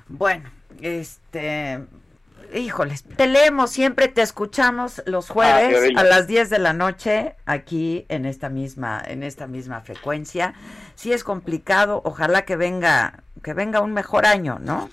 Bueno, este, híjoles, te leemos siempre, te escuchamos los jueves ah, a las 10 de la noche aquí en esta misma en esta misma frecuencia. Si es complicado, ojalá que venga que venga un mejor año, ¿no?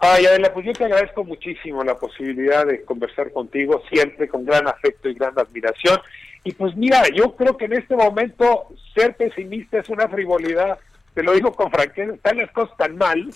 Ay, Adela, pues yo te agradezco muchísimo la posibilidad de conversar contigo, siempre con gran afecto y gran admiración. Y pues mira, yo creo que en este momento ser pesimista es una frivolidad te lo digo con franqueza, están las cosas tan mal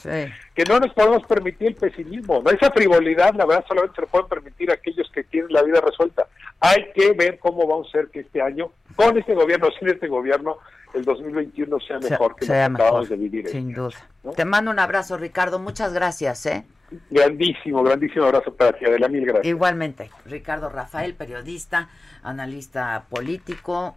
que no nos podemos permitir el pesimismo. Esa frivolidad, la verdad, solamente se lo pueden permitir aquellos que tienen la vida resuelta. Hay que ver cómo vamos a ser que este año, con este gobierno, sin este gobierno, el 2021 sea mejor que lo que acabamos de vivir. Sin duda. Te mando un abrazo, Ricardo. Muchas gracias. ¿eh? Grandísimo, grandísimo abrazo para ti, Adela, mil gracias. Igualmente, Ricardo Rafael, periodista, analista político,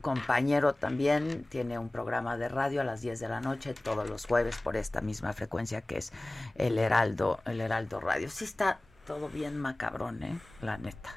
compañero también, tiene un programa de radio a las 10 de la noche todos los jueves por esta misma frecuencia que es el Heraldo, el Heraldo Radio. Sí está todo bien macabrón, ¿eh? La neta.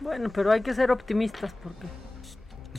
Bueno, pero hay que ser optimistas porque...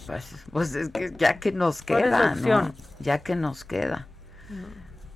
Pues, pues es que ya que nos queda, ¿no? Ya que nos queda.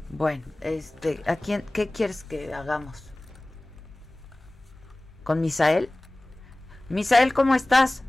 Bueno, este, ¿a quién, qué quieres que hagamos? ¿Con Misael? Misael, ¿cómo estás?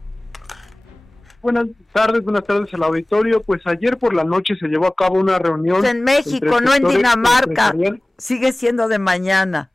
Buenas tardes, buenas tardes al auditorio. Pues ayer por la noche se llevó a cabo una reunión. En México, no en Dinamarca. Sigue siendo de mañana.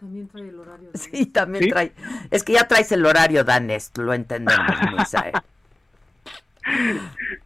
También trae el horario. Sí, también trae. Es que ya traes el horario, Danes, lo entendemos, Misael.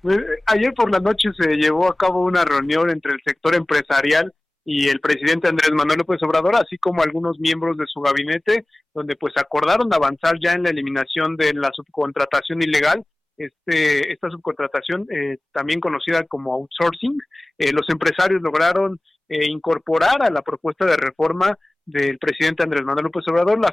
Pues, ayer por la noche se llevó a cabo una reunión entre el sector empresarial y el presidente Andrés Manuel López Obrador, así como algunos miembros de su gabinete, donde pues acordaron avanzar ya en la eliminación de la subcontratación ilegal, este, esta subcontratación eh, también conocida como outsourcing. Eh, los empresarios lograron eh, incorporar a la propuesta de reforma del presidente Andrés Manuel López Obrador la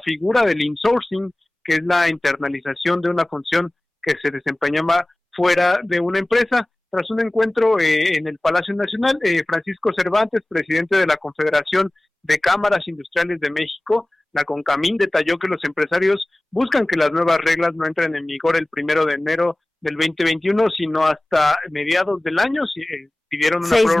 figura del insourcing, que es la internalización de una función que se desempeñaba fuera de una empresa. Tras un encuentro eh, en el Palacio Nacional, eh, Francisco Cervantes, presidente de la Confederación de Cámaras Industriales de México, la CONCAMIN, detalló que los empresarios buscan que las nuevas reglas no entren en vigor el primero de enero del 2021, sino hasta mediados del año. Eh, pidieron una seis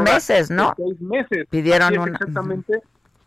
meses, ¿no? Seis meses. Pidieron exactamente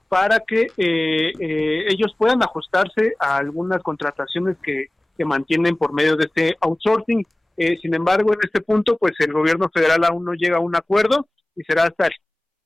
para que ellos puedan ajustarse a algunas contrataciones que, que mantienen por medio de este outsourcing. Eh, sin embargo, en este punto, pues el gobierno federal aún no llega a un acuerdo y será hasta el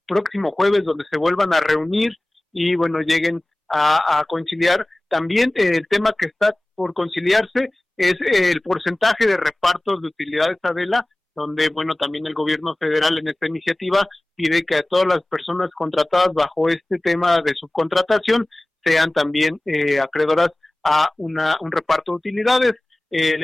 próximo jueves donde se vuelvan a reunir y, bueno, lleguen a, conciliar. También eh, el tema que está por conciliarse es el porcentaje de repartos de utilidades Adela, donde, bueno, también el gobierno federal en esta iniciativa pide que a todas las personas contratadas bajo este tema de subcontratación sean también eh, acreedoras a una, un reparto de utilidades el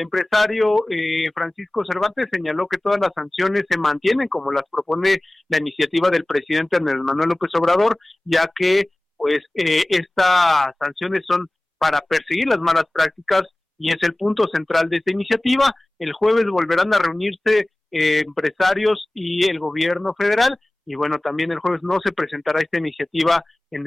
empresario eh, Francisco Cervantes señaló que todas las sanciones se mantienen como las propone la iniciativa del presidente Andrés Manuel López Obrador, ya que pues eh, estas sanciones son para perseguir las malas prácticas y es el punto central de esta iniciativa. El jueves volverán a reunirse eh, empresarios y el gobierno federal y bueno, también el jueves no se presentará esta iniciativa en,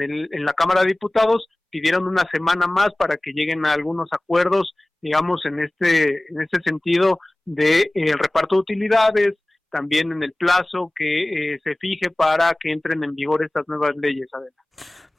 el, en la Cámara de Diputados, pidieron una semana más para que lleguen a algunos acuerdos, digamos, en este, en este sentido de eh, el reparto de utilidades, también en el plazo que eh, se fije para que entren en vigor estas nuevas leyes, Adela.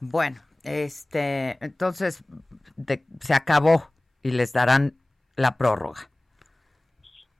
Bueno, este, entonces se acabó y les darán la prórroga.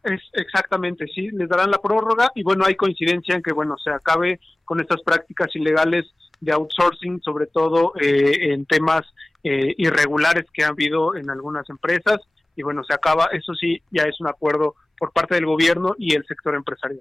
Es, exactamente, sí, les darán la prórroga y bueno, hay coincidencia en que bueno, se acabe con estas prácticas ilegales de outsourcing, sobre todo eh, en temas eh, irregulares que ha habido en algunas empresas y bueno, se acaba, eso sí, ya es un acuerdo por parte del gobierno y el sector empresarial.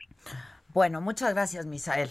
Bueno, muchas gracias, Misael.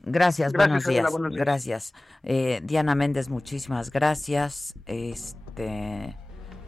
Gracias, buenos, días. Gracias. Eh, Diana Méndez, muchísimas gracias. Este,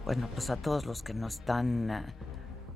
bueno, pues a todos los que nos están,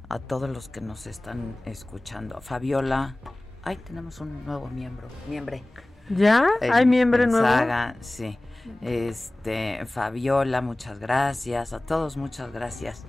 a todos los que nos están escuchando. Fabiola, ay, tenemos un nuevo miembro, miembre. ¿Ya? ¿Hay miembro nuevo? Saga, sí. Este, Fabiola, muchas gracias. A todos, muchas gracias.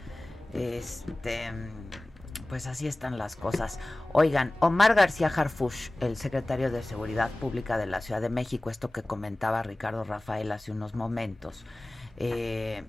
Este, pues así están las cosas. Oigan, Omar García Harfush, el secretario de Seguridad Pública de la Ciudad de México, esto que comentaba Ricardo Rafael hace unos momentos, eh,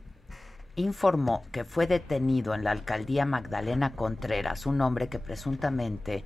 informó que fue detenido en la alcaldía Magdalena Contreras un hombre que presuntamente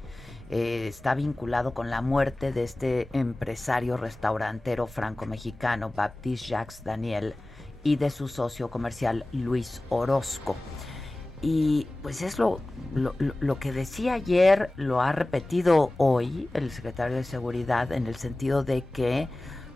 eh, está vinculado con la muerte de este empresario restaurantero franco-mexicano Baptiste Jacques Daniel y de su socio comercial Luis Orozco. Y pues es lo, lo, que decía ayer, lo ha repetido hoy el secretario de Seguridad en el sentido de que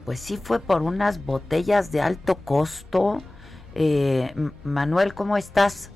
pues sí fue por unas botellas de alto costo. Eh, Manuel, ¿cómo estás?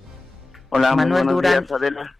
Hola, Manuel muy buenos días, Adela.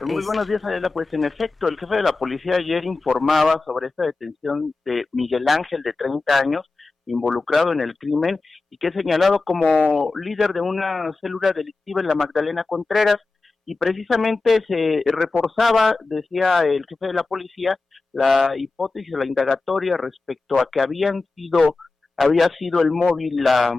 Muy buenos días, Adela. Pues en efecto, el jefe de la policía ayer informaba sobre esta detención de Miguel Ángel, de 30 años, involucrado en el crimen y que es señalado como líder de una célula delictiva en la Magdalena Contreras. Y precisamente se reforzaba, decía el jefe de la policía, la hipótesis, la indagatoria respecto a que habían sido había sido el móvil, la,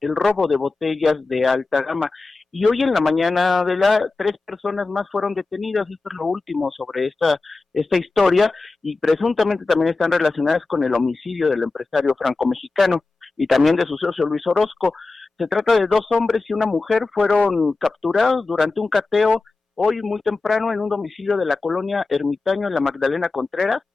el robo de botellas de alta gama. Y hoy en la mañana de la tres personas más fueron detenidas, esto es lo último sobre esta, esta historia, y presuntamente también están relacionadas con el homicidio del empresario franco-mexicano y también de su socio Luis Orozco. Se trata de dos hombres y una mujer, fueron capturados durante un cateo hoy muy temprano en un domicilio de la colonia Ermitaño en la Magdalena Contreras.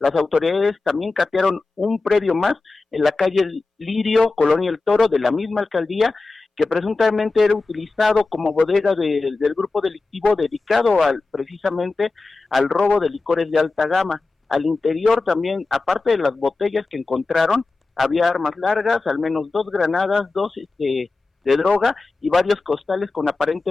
Las autoridades también catearon un predio más en la calle Lirio, Colonia El Toro, de la misma alcaldía, que presuntamente era utilizado como bodega del grupo delictivo dedicado al, precisamente al robo de licores de alta gama. Al interior también, aparte de las botellas que encontraron, había armas largas, al menos dos granadas, dos este, de droga y varios costales con aparente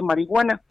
marihuana.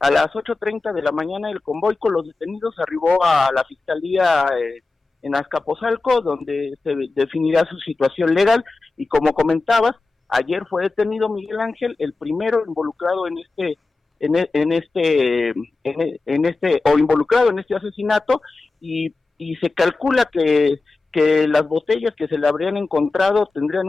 A las 8.30 de la mañana el convoy con los detenidos arribó a la fiscalía eh, en Azcapotzalco, donde se definirá su situación legal y como comentabas, Ayer fue detenido Miguel Ángel, el primero involucrado en este en, e, este en, este o involucrado en este asesinato y, y se calcula que que las botellas que se le habrían encontrado tendrían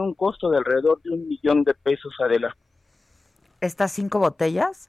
un costo de alrededor de un millón de pesos, Adela. ¿Estas cinco botellas?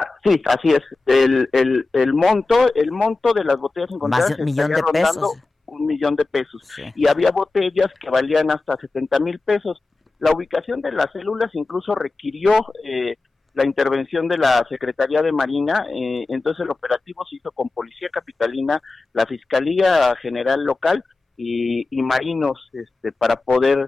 Ah, sí, así es. El, el, el monto el monto de las botellas encontradas Más un millón de pesos. un millón de pesos. Y había botellas que valían hasta 70 mil pesos. La ubicación de las células incluso requirió eh, la intervención de la Secretaría de Marina, eh, entonces el operativo se hizo con Policía Capitalina, la Fiscalía General Local y, marinos este, para poder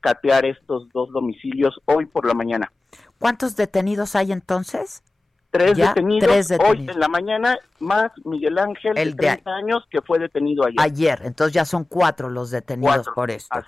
catear estos dos domicilios hoy por la mañana. ¿Cuántos detenidos hay entonces? Tres detenidos, hoy en la mañana, más Miguel Ángel, de 30 años, que fue detenido ayer. Ayer, entonces ya son cuatro los detenidos por esto.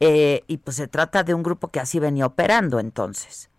Eh, y pues se trata de un grupo que así venía operando entonces.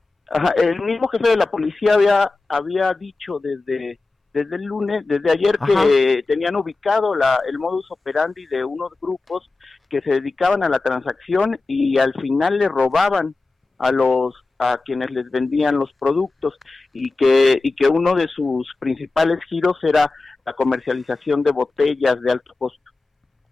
el mismo jefe de la policía había, había dicho desde, desde el lunes, desde ayer, que tenían ubicado la, el modus operandi de unos grupos que se dedicaban a la transacción y al final le robaban a los a quienes les vendían los productos y que y que uno de sus principales giros era la comercialización de botellas de alto costo.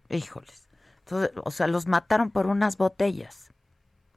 Híjoles. o sea, los mataron por unas botellas.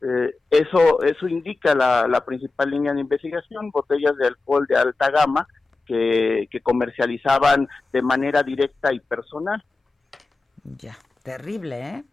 Eh, eso eso indica la, la principal línea de investigación, botellas de alcohol de alta gama que, que comercializaban de manera directa y personal. Ya, terrible, ¿eh?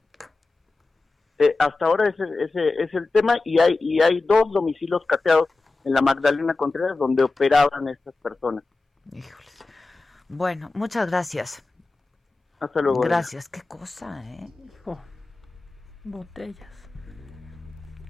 Eh, hasta ahora ese, ese, es el tema y hay, y hay dos domicilios cateados en la Magdalena Contreras donde operaban estas personas. Bueno, muchas gracias. Hasta luego. Gracias, qué cosa, ¿eh? botellas.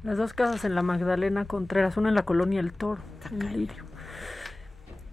Las dos casas en la Magdalena Contreras, una en la colonia El Toro, en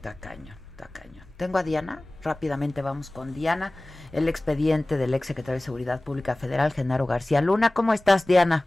Tacaño, tacaño. Tengo a Diana, rápidamente vamos con Diana, el expediente del ex secretario de Seguridad Pública Federal, Genaro García Luna. ¿Cómo estás, Diana?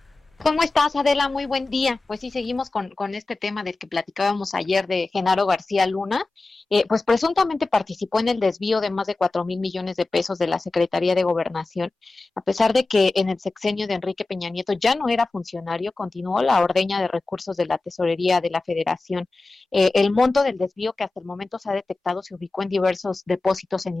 ¿Cómo estás, Adela? Muy buen día. Pues sí, seguimos con, con este tema del que platicábamos ayer de Genaro García Luna. Eh, pues presuntamente participó en el desvío de más de cuatro mil millones de pesos de la Secretaría de Gobernación. A pesar de que en el sexenio de Enrique Peña Nieto ya no era funcionario, continuó la ordeña de recursos de la Tesorería de la Federación. Eh, el monto del desvío que hasta el momento se ha detectado se ubicó en diversos depósitos en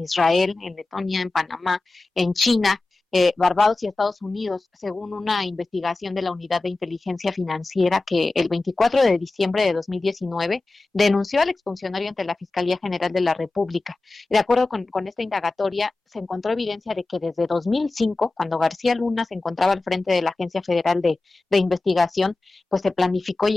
Israel, en Letonia, en Panamá, en China eh, Barbados y Estados Unidos, según una investigación de la Unidad de Inteligencia Financiera que el 24 de diciembre de 2019 denunció al exfuncionario ante la Fiscalía General de la República. De acuerdo con, esta indagatoria, se encontró evidencia de que desde 2005, cuando García Luna se encontraba al frente de la Agencia Federal de, Investigación, pues se planificó y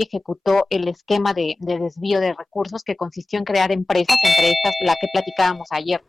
ejecutó el esquema de, desvío de recursos que consistió en crear empresas, entre estas la que platicábamos ayer,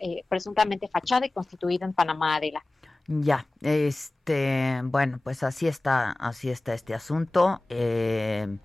eh, presuntamente fachada y constituida en Panamá ya, este, bueno, pues así está, así está este asunto. Eh,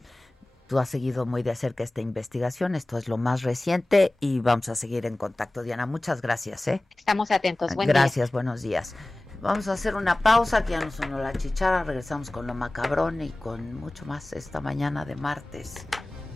tú has seguido muy de cerca esta investigación, esto es lo más reciente y vamos a seguir en contacto. Diana, muchas gracias, ¿eh? Estamos atentos, buen Gracias, buenos días. Vamos a hacer una pausa, que ya nos sonó la chichara, regresamos con lo macabrón y con mucho más esta mañana de martes.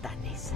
Danesa.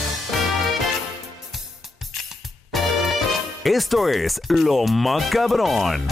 Esto es Lo Macabrón.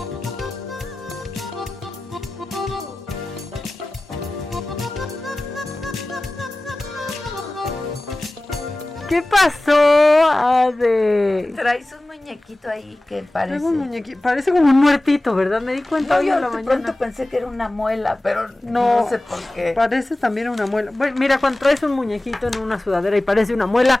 ¿Qué pasó, Ade? Traes un muñequito ahí que parece. Un muñequito, parece como un muertito, ¿verdad? Me di cuenta hoy a la mañana. pronto pensé que era una muela, pero no, sé por qué. Parece también una muela. Bueno, mira, cuando traes un muñequito en una sudadera y parece una muela,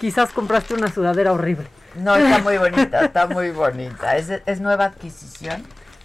quizás compraste una sudadera horrible. No, está muy bonita, está muy bonita. ¿Es, es nueva adquisición?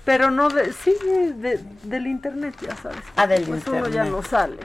Pero no de, sí, de, del internet, ya sabes. Ah, del pues internet. uno ya no sale.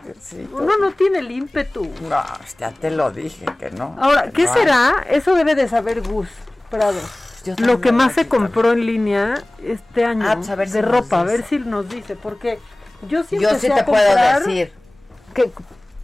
uno no tiene el ímpetu. No, ya te lo dije que no. Ahora, ¿qué será? Eso debe de saber Gus Prado. Lo que más se compró en línea este año ah, pues de ropa, a ver si nos dice, porque yo sí Yo sí te puedo decir. Que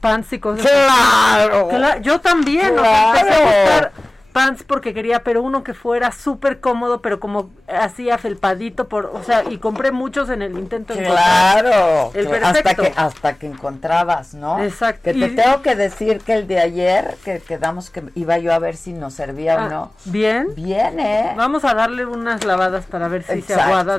pants y cosas. Claro. yo también. Claro pants porque quería, pero uno que fuera súper cómodo, pero como así afelpadito, por, o sea, y compré muchos en el intento de Claro, el hasta que hasta que encontrabas, ¿no? Exacto. Que te tengo que decir que el de ayer, que quedamos que iba yo a ver si nos servía o ah, no. Bien. Bien, ¿eh? Vamos a darle unas lavadas para ver si se aguada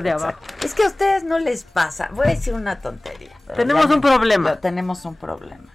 de abajo. Es que a ustedes no les pasa, voy a decir una tontería. Tenemos un problema. Tenemos un problema.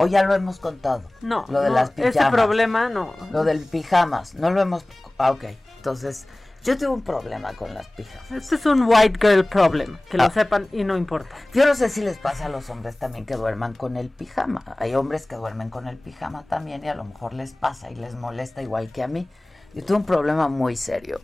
¿O ya lo hemos contado? No. Lo de las pijamas. Ese problema no. Lo del pijamas. No lo hemos. Ah, ok. Entonces, yo tengo un problema con las pijamas. Este es un white girl problem. Que lo ah. sepan y no importa. Yo no sé si les pasa a los hombres también que duerman con el pijama. Hay hombres que duermen con el pijama también y a lo mejor les pasa y les molesta igual que a mí. Yo tengo un problema muy serio.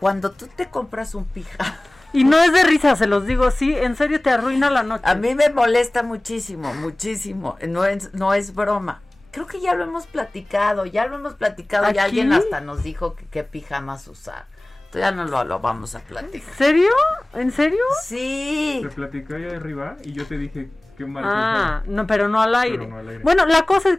Cuando tú te compras un pijama y no es de risa, se los digo, sí, en serio te arruina la noche. A mí me molesta muchísimo, muchísimo. No es, no es broma. Creo que ya lo hemos platicado, ya lo hemos platicado y alguien hasta nos dijo que qué pijamas usar. Entonces ya no lo, vamos a platicar. ¿En serio? ¿En serio? Sí. Te platicé ahí arriba y yo te dije qué mal. Ah, no, pero no al aire. no al aire. Bueno, la cosa es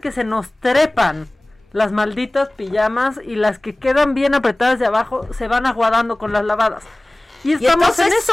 que se nos trepan las malditas pijamas y las que quedan bien apretadas de abajo se van aguadando con las lavadas. Y estamos en eso.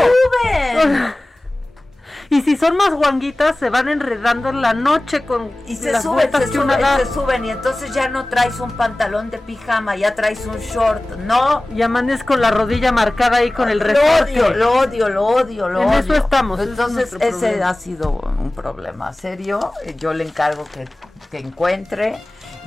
Y si son más guanguitas, se van enredando en la noche con y se las suben, se suben, se suben y entonces ya no traes un pantalón de pijama, ya traes un short, no. Y amanezco con la rodilla marcada ahí con el Lo resorte. odio, lo odio, lo odio, lo En odio. eso estamos, ese es Entonces, ese ha sido un problema serio. Yo le encargo que, que encuentre.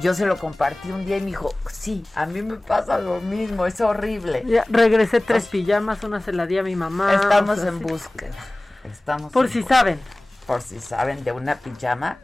Yo se lo compartí un día y me dijo, sí, a mí me pasa lo mismo, es horrible. Ya regresé tres pijamas, una se la di a mi mamá. Estamos o sea, en sí. búsqueda. Estamos Por si búsqueda. saben. Por si saben de una pijama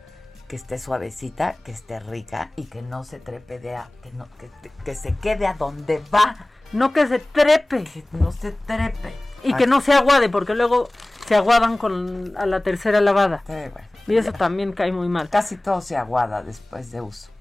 que esté suavecita, que esté rica y que no se trepe de a, que no que, que se quede a donde va, No que se trepe. que no se trepe. Y que no se aguade, porque luego se aguadan con a la tercera lavada. Sí, bueno, Y eso también cae muy mal. casi todo se aguada después de uso.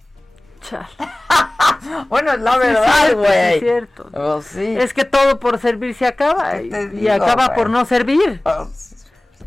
Bueno, es la Sí, verdad, sí, güey. cierto. Oh, sí. Es que todo por servir se acaba ¿Qué y, acaba por no servir. Oh,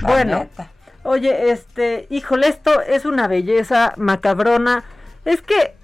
Bueno, neta. oye, este, híjole, esto es una belleza macabrona. Es que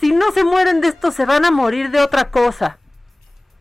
si no se mueren de esto, se van a morir de otra cosa.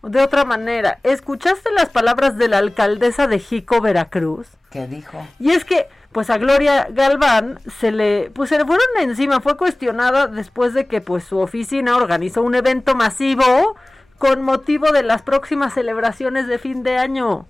De otra manera. ¿Escuchaste las palabras de la alcaldesa de Jico, Veracruz? ¿Qué dijo? Y es que, pues a Gloria Galván se le, pues se le fueron encima, fue cuestionada después de que pues su oficina organizó un evento masivo con motivo de las próximas celebraciones de fin de año.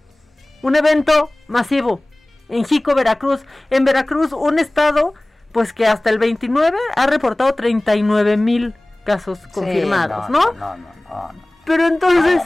Un evento masivo en Jico, Veracruz. En Veracruz, un estado, pues que hasta el 29 ha reportado 39 mil casos confirmados, Sí, ¿no? No, no, no, no. Pero entonces.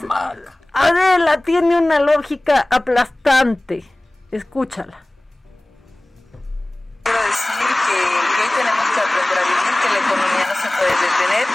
Adela tiene una lógica aplastante. Escúchala. Quiero decir que, hoy tenemos que aprender a vivir, que la economía no se puede detener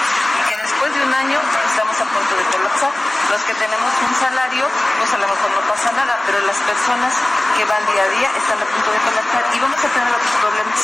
después de un año estamos a punto de colapsar. Los que tenemos un salario, pues a lo mejor no pasa nada, pero las personas que van día a día están a punto de colapsar y vamos a tener otros problemas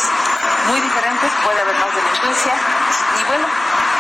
muy diferentes, puede haber más delincuencia y bueno,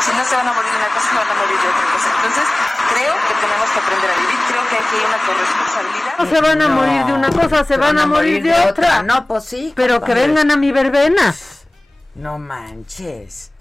si no se van a morir de una cosa, se van a morir de otra cosa. Entonces, creo que tenemos que aprender a vivir, creo que aquí hay una corresponsabilidad. No se van a No, morir de una cosa, se van a morir de otra. No, pues sí. Pero que vengan a mi verbena. No manches.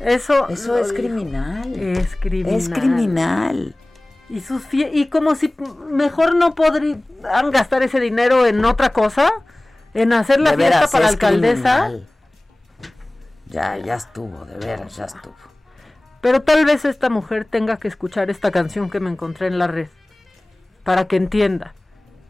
Eso, Eso es criminal. Es criminal. Es criminal. Y sus fie- y como si mejor no podrían gastar ese dinero en otra cosa, en hacer la De fiesta veras, para la es alcaldesa. criminal. Ya, ya estuvo, de veras, ya estuvo. Pero tal vez esta mujer tenga que escuchar esta canción que me encontré en la red para que entienda.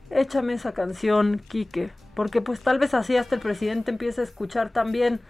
Échame esa canción, Quique, porque pues tal vez así hasta el presidente empiece a escuchar también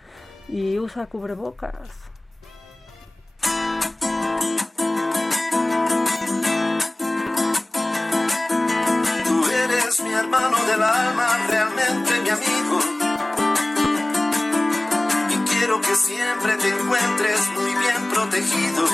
y usa cubrebocas. Tú eres mi hermano del alma, realmente mi amigo. Y quiero que siempre te encuentres muy bien protegido.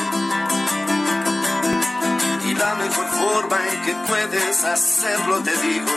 Y la mejor forma en que puedes hacerlo, te digo,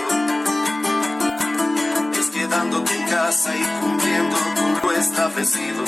es quedándote en casa y cumpliendo con lo establecido.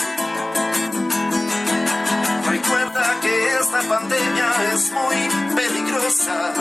Que esta pandemia es muy peligrosa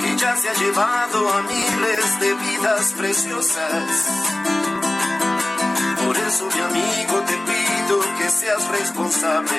que ya se ha llevado a miles de vidas preciosas. Por eso, mi amigo, te pido que seas responsable.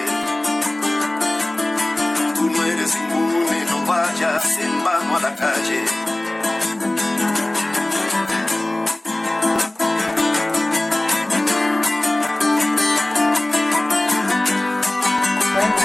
Tú no eres inmune, no vayas en vano a la calle.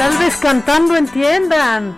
Tal vez cantando entiendan.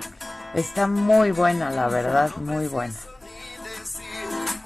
Está muy buena, la verdad, muy buena.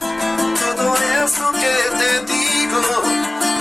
Todo eso que te digo,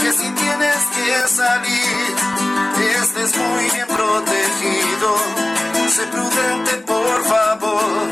que si tienes que salir, estés muy bien protegido. Sé prudente, por favor,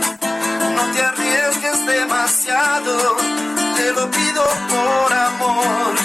no te arriesgues demasiado. Te lo pido por amor,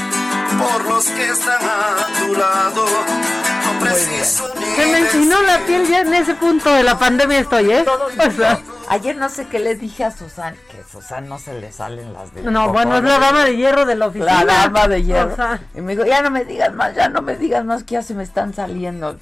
por los que están a tu lado. Se me enchinó la piel ya en ese punto de la pandemia estoy, ¿eh? O sea, Ayer no sé qué le dije a Susan, que a Susan no se le salen las de no, bueno, es la dama de hierro de la oficina. La dama de hierro. O sea, y me dijo, ya no me digas más, ya no me digas más, que ya se me están saliendo.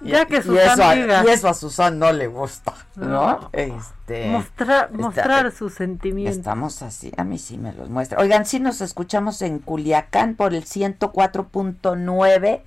Y- Ya que y Susan eso, a, diga. y eso a Susan no le gusta, ¿no? No. Este, mostrar, mostrar sus sentimientos. Estamos así, a mí sí me los muestra. Oigan, sí nos escuchamos en Culiacán por el 104.9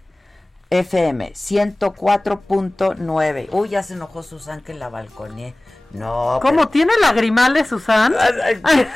FM 104.9. Uy, ya se enojó Susan que la balconé. No. ¿Cómo tiene lagrimales, Susan?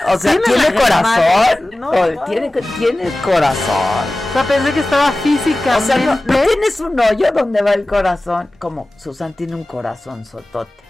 O sea, ¿tiene, corazón? No, ¿Tiene, tiene corazón. O sea, pensé que estaba física. O sea, no, tienes un hoyo donde va el corazón. Como Susan tiene un corazón sotote.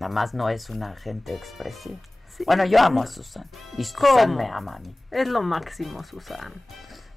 Nada más no es una gente expresiva. Bueno, yo amo a Susan. Y Susan me ama a mí. Es lo máximo, Susan.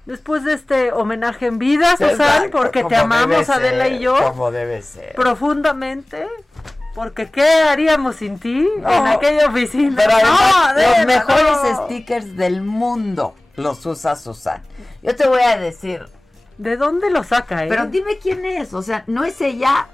Después de este homenaje en vida, Susan, porque te amamos, Adela y yo. Como debe ser. Profundamente. Porque ¿qué haríamos sin ti en aquella oficina? Pero no, los mejores stickers del mundo los usa Susan. Yo te voy a decir. ¿De dónde lo saca, eh? Pero dime quién es. O sea, no es ella.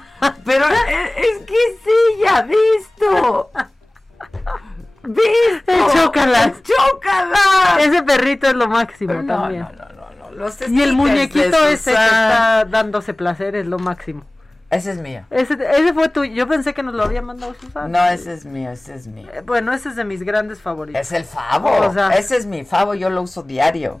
pero es, que es ella, visto. ¡Visto! ¡Chócalas! ¡Chócalas! Ese perrito es lo máximo también. No, no, no, Los y el muñequito ese que está dándose placer es lo máximo. Ese es mío. Ese, ese fue tuyo. Yo pensé que nos lo había mandado Susana. No, ese es mío, ese es mío. Eh, bueno, ese es de mis grandes favoritos. Es el favo. O sea, ese es mi favo, yo lo uso diario.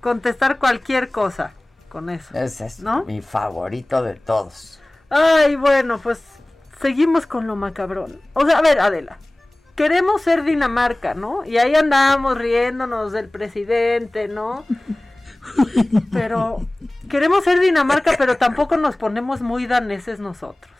Contestar cualquier cosa con eso. Ese es mi favorito de todos. Ay, bueno, pues seguimos con lo macabrón. O sea, a ver, Adela. Queremos ser Dinamarca, ¿no? Y ahí andamos riéndonos del presidente, ¿no? Pero queremos ser Dinamarca, pero tampoco nos ponemos muy daneses nosotros.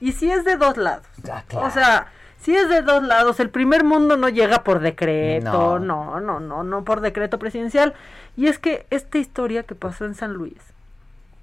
Y si es de dos lados. O sea, si es de dos lados, el primer mundo no llega por decreto, no. no, no, no, por decreto presidencial. Y es que esta historia que pasó en San Luis,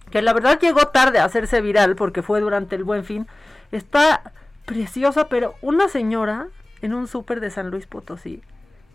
que la verdad llegó tarde a hacerse viral porque fue durante el buen fin, está preciosa, pero una señora en un súper de San Luis Potosí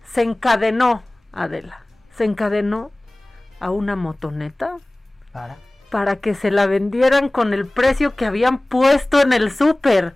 se encadenó, Adela, se encadenó a una motoneta para para que se la vendieran con el precio que habían puesto en el súper.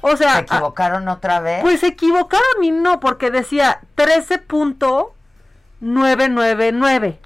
O sea, ¿se equivocaron otra vez? Pues se equivocaron y no, porque decía 13.999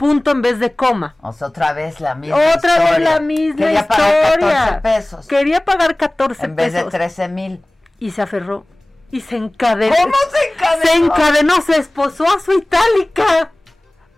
punto en vez de coma. O sea, otra vez la misma Otra vez la misma Quería historia. Pagar 14 pesos. Quería pagar 14 en vez pesos. de 13 mil. Y se aferró. Y se encadenó. ¿Cómo se encadenó? Se encadenó, se esposó a su itálica.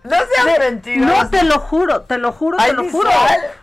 No seas mentiroso. No, te lo juro, te lo juro, te lo juro.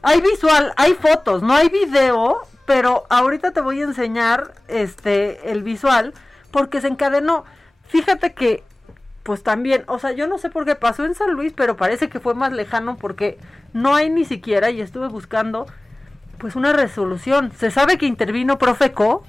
Hay visual, hay fotos, no hay video, pero ahorita te voy a enseñar este el visual porque se encadenó. Fíjate que pues también, o sea, yo no sé por qué pasó en San Luis, pero parece que fue más lejano porque no hay ni siquiera y estuve buscando pues una resolución. Se sabe que intervino Profeco,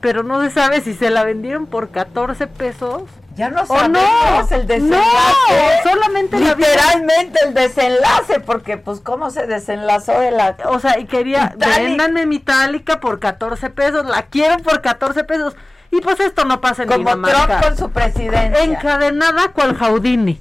pero no se sabe si se la vendieron por 14 pesos ya no sabemos no, el desenlace. No, solamente literalmente el desenlace, porque pues cómo se desenlazó de la O sea, y quería, véndanme mi por 14 pesos, la quiero por 14 pesos. Y pues esto no pasa en Como Dinamarca. Trump con su presidencia. Encadenada cual Jaudini.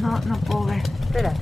No, no puedo ver. Espera,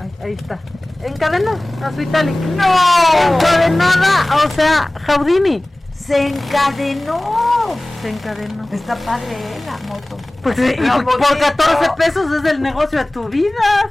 ahí, ahí está. Encadenó a su itálica. ¡No! Encadenada, o sea, Jaudini. Se encadenó. Se encadenó. Está padre ¿eh? la moto. Pues sí, y por 14 pesos es el negocio de tu vida.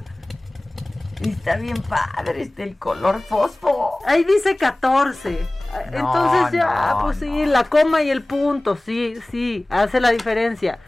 Está bien padre, este el color fosfo. Ahí dice 14. Entonces ya, pues sí, la coma y el punto, sí, sí, hace la diferencia.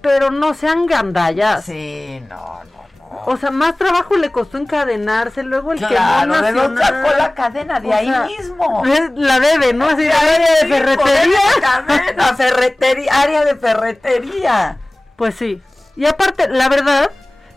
Pero no sean gandallas. Sí, no, no. O sea, más trabajo le costó encadenarse, luego el claro, que no sacó la cadena de ahí sea, mismo. La debe, ¿no? Así, área de ferretería. Cadena, ferretería, área de ferretería. Pues sí. Y aparte, la verdad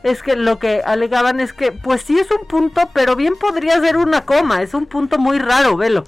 es que lo que alegaban es que, pues sí es un punto, pero bien podría ser una coma. Es un punto muy raro, velo.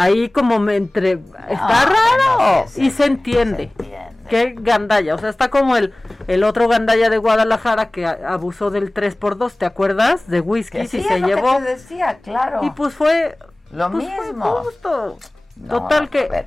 Ahí como me entre... Está raro. no, sí, y se entiende. Se entiende. Qué gandalla. O sea, está como el, el otro gandalla de Guadalajara que a- abusó del 3x2, ¿te acuerdas? De whisky Que y sí, se lo que llevó. te decía, claro. Y pues fue... Lo pues fue mismo. justo. No, Total que...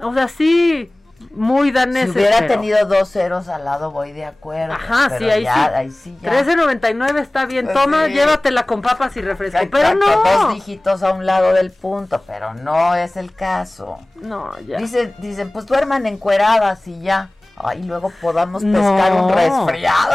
O sea, sí, muy danés. Si hubiera pero- tenido dos ceros al lado, voy de acuerdo. Ajá, pero sí, ahí ya, sí. Ahí sí ya. 13.99 está bien. Pues Toma, sí. llévatela con papas y refresco. Pero Exacto, no. Dos dígitos a un lado del punto, pero no es el caso. No, ya. Dicen, dicen, pues duerman encueradas y ya. Ay, luego podamos No. pescar un resfriado.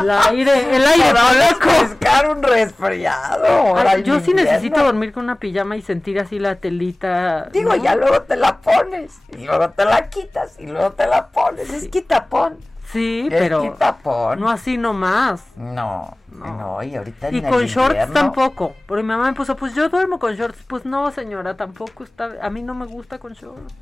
El aire, el aire Podamos pescar un resfriado. Ay, yo sí invierno. necesito dormir con una pijama y sentir así la telita. Digo, ¿no? ya luego te la pones, y luego te la quitas, y luego te la pones. Es quitapón. Sí, Es pero quitapón. no así nomás. No, no, y ahorita en Y el con shorts invierno- tampoco. Porque mi mamá me puso, pues yo duermo con shorts. Pues no, señora, tampoco está. A mí no me gusta con shorts.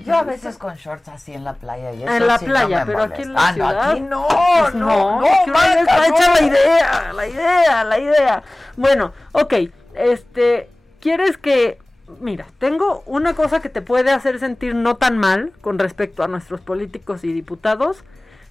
Yo a veces con shorts así en la playa y eso En la sí no playa, me pero aquí en la. Ah, ciudad. no, aquí no, pues no, no, vez Marta, está hecha no. la idea, la idea, la idea. Bueno, ok, este, ¿quieres que, mira, tengo una cosa que te puede hacer sentir no tan mal con respecto a nuestros políticos y diputados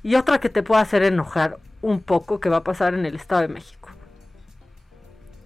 y otra que te puede hacer enojar un poco que va a pasar en el Estado de México.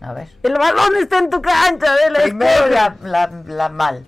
A ver. El balón está en tu cancha, Adela, Primero escoge. la, la, la mal.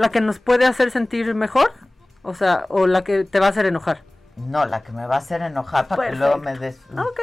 ¿La que nos puede hacer sentir mejor? O sea, o la que te va a hacer enojar. No, la que me va a hacer enojar para que luego me des... Ok.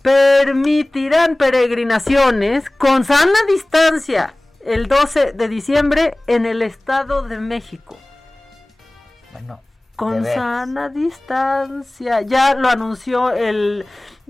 Permitirán peregrinaciones con sana distancia el 12 de diciembre en el Estado de México. Bueno, Con sana distancia. Ya lo anunció el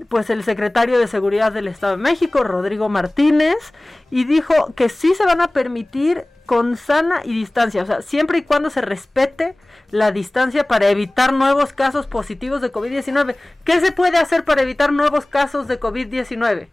pues el secretario de Seguridad del Estado de México, Rodrigo Martínez, y dijo que sí se van a permitir con sana y distancia, o sea, siempre y cuando se respete la distancia para evitar nuevos casos positivos de COVID-19. ¿Qué se puede hacer para evitar nuevos casos de COVID-19?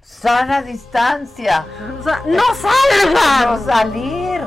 Sana distancia. O sea, no salgan. No salir.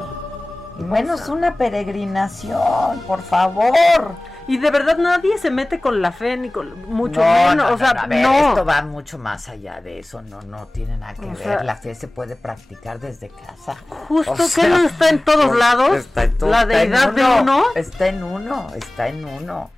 Y menos una peregrinación, por favor. Y de verdad nadie se mete con la fe ni con mucho no, menos, no, o sea, no, a ver, no. esto va mucho más allá de eso, no, no tiene nada que O ver. sea- la fe se puede practicar desde casa. Justo O que sea, no está en todos lados, está en todo- la deidad de uno. Está en uno, está en uno.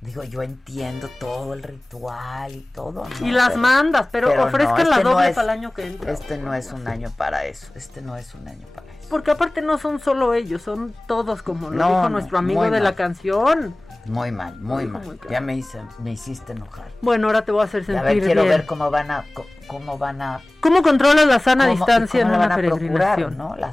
Digo, yo entiendo todo el ritual y todo. ¿no? Y las mandas, pero ofrezcan no, la este no doble es- para el año que entra. Este no es un año para eso, este no es un año para eso. Porque aparte no son solo ellos, son todos, como lo No, dijo no, nuestro amigo de la canción. Muy mal, muy mal. muy claro. Ya me, hice, me hiciste enojar. Bueno, ahora te voy a hacer sentir a ver, quiero bien. ver cómo van a, cómo van a ¿Cómo controlas la sana cómo- distancia en cómo la una a procurar, peregrinación? ¿no? La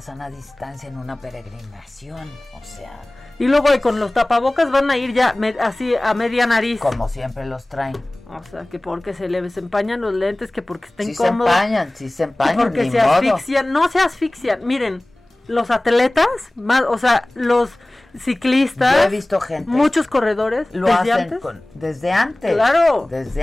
sana distancia en una peregrinación, o sea, Y luego con los tapabocas van a ir ya me- así a media nariz. como siempre los traen. O sea, que porque se les empañan los lentes, que porque está Sí se incómodo. empañan, sí se empañan, porque se modo. asfixian. No se asfixian. Miren, los atletas, más, o sea, los ciclistas. Yo he visto gente Muchos corredores. Lo desde hacen antes. con- desde antes. Claro. Desde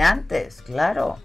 antes, claro.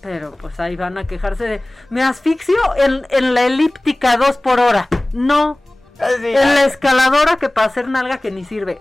Pero pues ahí van a quejarse de, me asfixio en, en la elíptica dos por hora. No. Así, en la ah. escaladora que para hacer nalga que ni sirve.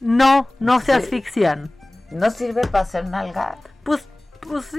No, no se asfixian. No sirve para hacer nalga. Pues, pues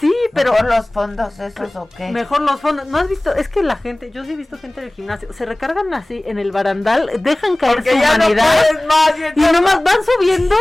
sí, pero... Mejor los fondos esos o qué. Mejor los fondos. ¿No has visto? Es que la gente, yo sí he visto gente del gimnasio, se recargan así en el barandal, dejan caer Porque su ya no humanidad puedes más, y nomás van subiendo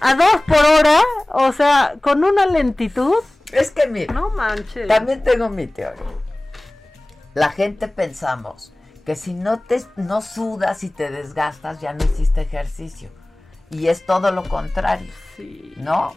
a dos por hora, o sea, con una lentitud. Es que mira, No manches. también tengo mi teoría. La gente pensamos que si no te no sudas y te desgastas ya no hiciste ejercicio. Y es todo lo contrario. Sí. ¿No?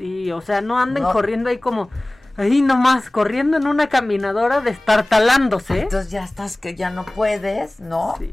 Sí, o sea, no anden No. corriendo ahí como ahí nomás corriendo en una caminadora destartalándose. Entonces ya estás que ya no puedes, ¿no? Sí.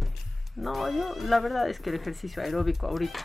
No, yo la verdad es que el ejercicio aeróbico ahorita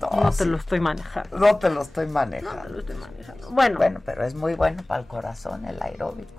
No, no te lo estoy manejando. No te lo estoy No manejando. te lo estoy manejando. Bueno, Bueno, pero es muy bueno para el corazón el aeróbico.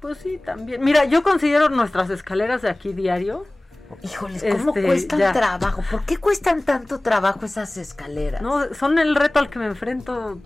pues sí, también. Mira, yo considero nuestras escaleras de aquí diario. Híjoles, ¿cómo Este, cuestan ya. trabajo? ¿Por qué cuestan tanto trabajo esas escaleras? No, son el reto al que me enfrento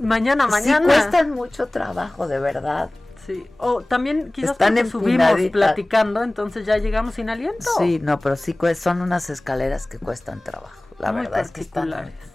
mañana, Sí, mañana. cuestan mucho trabajo, de verdad. Sí. O también quizás Están subimos platicando, entonces ya llegamos sin aliento. Sí, no, pero sí son unas escaleras que cuestan trabajo. La Muy verdad es que están.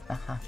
Ajá.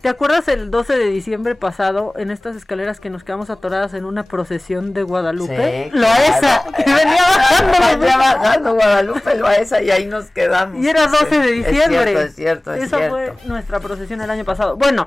¿Te acuerdas el 12 de diciembre pasado en estas escaleras que nos quedamos atoradas en una procesión de Guadalupe? Sí, Loaesa, claro. que venía bajando. Venía bajando Guadalupe Loaesa y ahí nos quedamos. Y era 12 de Sí, diciembre. Es cierto, es cierto, es Esa cierto. fue nuestra procesión el año pasado. Bueno,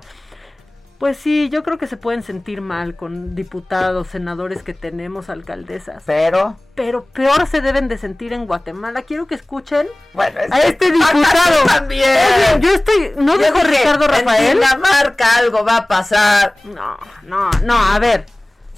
pues sí, yo creo que se pueden sentir mal con diputados, senadores que tenemos, alcaldesas. Pero, Pero peor se deben de sentir en Guatemala. Quiero que escuchen bueno, es a que este diputado. también. Oye, yo estoy, ¿no Yo dijo Ricardo En Rafael? Dinamarca algo va a pasar. No, no, no, a ver.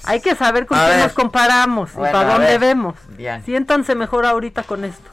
Hay que saber con quién nos comparamos y para dónde vemos. Bien. Siéntanse mejor ahorita con esto.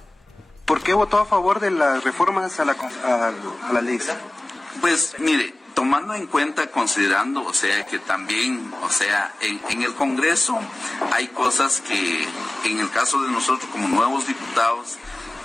¿Por qué votó a favor de las reformas a la, con- a, a la ley? Pues mire, tomando en cuenta, considerando, o sea, que también, o sea, en, en el Congreso hay cosas que, en el caso de nosotros como nuevos diputados,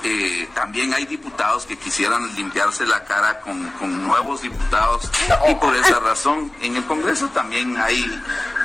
eh, también hay diputados que quisieran limpiarse la cara con, con nuevos diputados y por esa razón en el Congreso también hay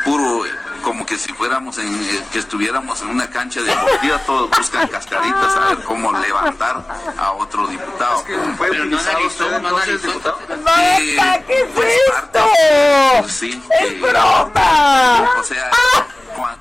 puro como que si fuéramos en, eh, que estuviéramos en una cancha deportiva, todos buscan cascaritas a ver cómo levantar a otro diputado. Pero no analizó, no analizó. Eh, ¿Qué es pues, esto? pues, sí, ¡Es eh, broma! O sea,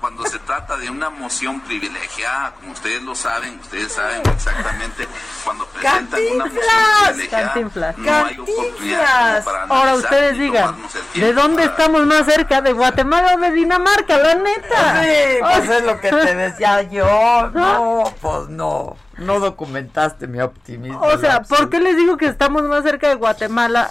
cuando se trata de una moción privilegiada, como ustedes lo saben, ustedes saben exactamente, cuando presentan una moción privilegiada, Cantinflas. no hay oportunidad como para Ahora ustedes digan, ¿de dónde para- estamos más cerca? ¿De Guatemala o de Dinamarca? La neta. Sí, pues es lo que te decía yo. No, pues no. No documentaste mi optimismo. O sea, ¿por qué les digo que estamos más cerca de Guatemala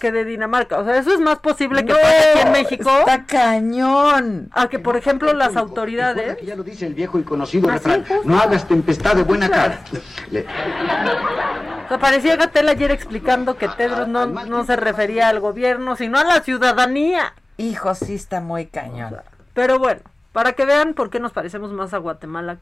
que de Dinamarca? O sea, eso es más posible que No, pase aquí en México. Está cañón. A que, por ejemplo, las autoridades. Ya lo dice el viejo y conocido Ah, refrán. No hagas tempestad de buena cara. Le- O sea, parecía Gatel ayer explicando que Tedros no, no se refería al gobierno, sino a la ciudadanía. Hijo, sí está muy cañón. Pero bueno, para que vean por qué nos parecemos más a Guatemala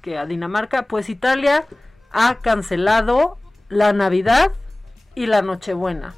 que, a Dinamarca, pues Italia ha cancelado la Navidad y la Nochebuena.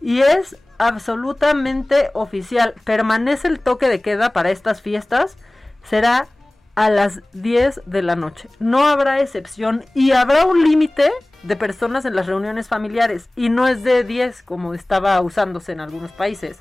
Y es absolutamente oficial. Permanece el toque de queda para estas fiestas. Será a las 10 de la noche. No habrá excepción y habrá un límite de personas en las reuniones familiares. Y no es de 10 como estaba usándose en algunos países.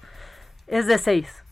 Es de 6.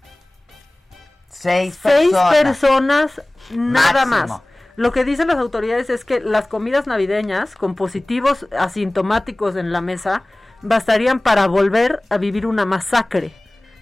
Seis Seis personas. personas, nada Máximo. más. Lo que dicen las autoridades es que las comidas navideñas con positivos asintomáticos en la mesa bastarían para volver a vivir una masacre.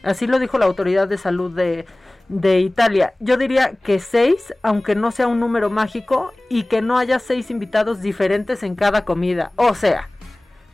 Así lo dijo la autoridad de salud de, de Italia. Yo diría que seis, aunque no sea un número mágico, y que no haya seis invitados diferentes en cada comida. O sea,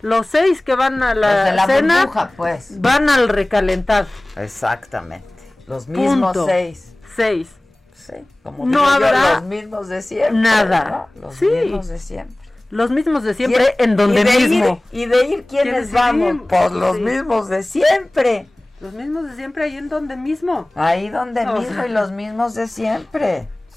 los seis que van a la, cena burbuja, pues. van al recalentar. Exactamente. Los mismos Punto. seis. Seis. Sí, como No yo, habrá los mismos de siempre. nada. ¿no? Los Sí. mismos de siempre. Los mismos de siempre, Y- en donde y de mismo. Ir, y de ir, ¿quiénes ¿Quiénes vamos? Pues los Sí. mismos de siempre. Los mismos de siempre, ahí en donde mismo. Ahí donde O mismo sea. y los mismos de siempre. Sí,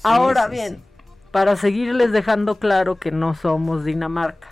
Ahora bien, para seguirles dejando claro que no somos Dinamarca.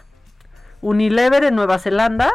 Unilever en Nueva Zelanda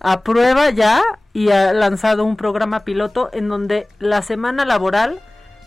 aprueba ya y ha lanzado un programa piloto en donde la semana laboral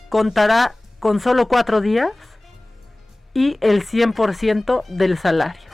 contará con solo cuatro días y el 100% del salario.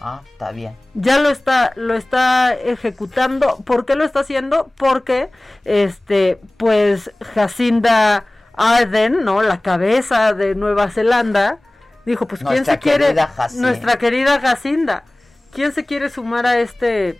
Ah, está bien. ya lo está lo está ejecutando ¿por qué lo está haciendo? porque este pues Jacinda Arden no la cabeza de Nueva Zelanda dijo pues quién Nuestra se quiere Jacinda. nuestra querida Jacinda quién se quiere sumar a este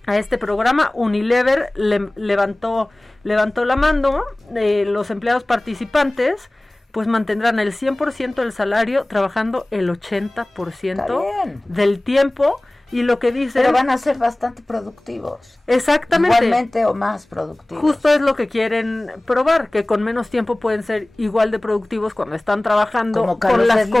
a este programa Unilever le- levantó levantó la mano eh, los empleados participantes pues mantendrán el 100% del salario trabajando el 80% Está bien. del tiempo y lo que dicen Pero van a ser bastante productivos. exactamente Igualmente o más productivos. justo es lo que quieren probar que con menos tiempo pueden ser igual de productivos cuando están trabajando Como con las Slim, que dice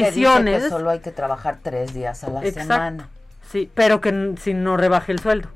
condiciones que solo hay que trabajar tres días a la Exacto. semana. sí pero que si no rebaje el sueldo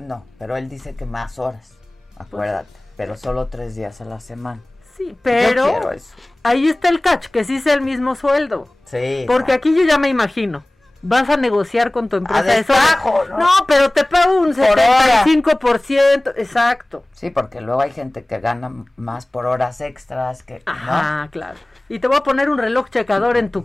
No, pero él dice que más horas. Acuérdate. Pero solo tres días a la semana. sí pero eso. ahí está el catch que sí sea el mismo sueldo Sí. porque aquí yo ya me imagino vas a negociar con tu empresa A destajo, ¿no? no pero te pago un Por hora. 75% exacto Sí, porque luego hay gente que gana más por horas extras que. ¿no? Ajá, claro. Y te voy a poner un reloj checador en tu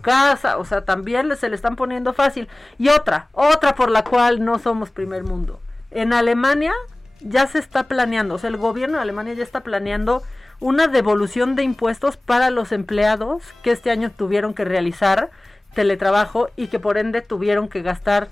casa, o sea, también se le están poniendo fácil. Y otra, otra por la cual no somos primer mundo. En Alemania ya se está planeando, o sea, el gobierno de Alemania ya está planeando una devolución de impuestos para los empleados que este año tuvieron que realizar teletrabajo y que por ende tuvieron que gastar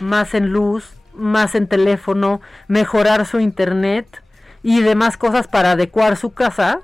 más en luz, más en teléfono, mejorar su internet y demás cosas para adecuar su casa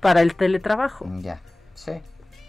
para el teletrabajo. Ya, sí.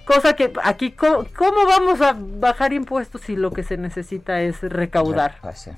Cosa que aquí, ¿cómo, cómo vamos a bajar impuestos si lo que se necesita es recaudar? Pues sí.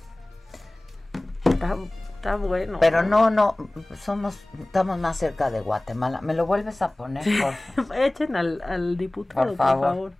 Está, está bueno. Pero no, no, somos, estamos más cerca de Guatemala. ¿Me lo vuelves a poner, Sí. por? Echen al, al diputado, Por por favor.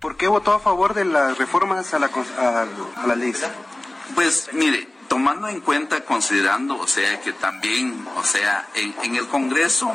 ¿Por qué votó a favor de las reformas a la, a la ley? Pues mire, tomando en cuenta, considerando, o sea, que también, o sea, en, en el Congreso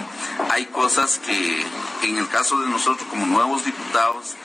hay cosas que, en el caso de nosotros como nuevos diputados,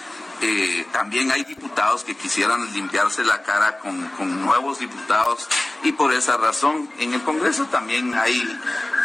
eh, también hay diputados que quisieran limpiarse la cara con, con, nuevos diputados y por esa razón en el Congreso también hay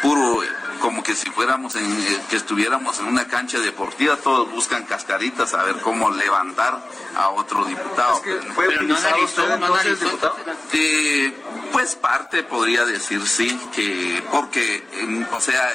puro como que si fuéramos en, eh, que estuviéramos en una cancha deportiva, todos buscan cascaritas a ver cómo levantar a otro diputado. ¿Fue utilizado usted diputado? Eh, pues parte podría decir sí, que porque, o sea,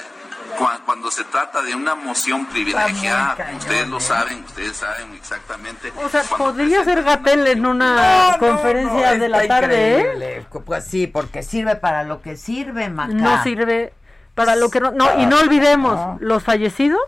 cuando se trata de una moción privilegiada, ustedes lo saben, ustedes saben exactamente. O sea, podría ser Gatel en una conferencia de la tarde, ¿eh? Pues sí, porque sirve para lo que sirve, Maca. No sirve para lo que no, no y no olvidemos, los fallecidos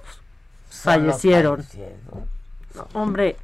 fallecieron. hombre,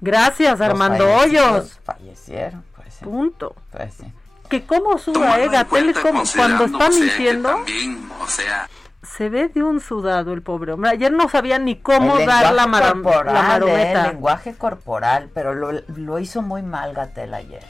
gracias Armando Hoyos. Fallecieron, pues Punto. Pues sí. Que cómo suda, eh, Gatel cuando está mintiendo. También, o sea, se ve de un sudado el pobre hombre. Ayer no sabía ni cómo dar la, corporal, la marometa. El lenguaje corporal, pero lo, lo hizo muy mal Gatel ayer.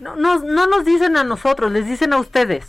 No, no, no nos dicen a nosotros, les dicen a ustedes.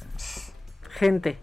Gente.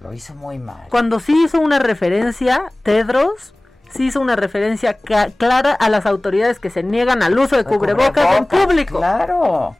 Lo hizo muy mal. Cuando sí hizo una referencia, Tedros, sí hizo una referencia clara a las autoridades que se niegan al uso de cubrebocas, en público. Claro,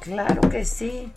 claro que sí.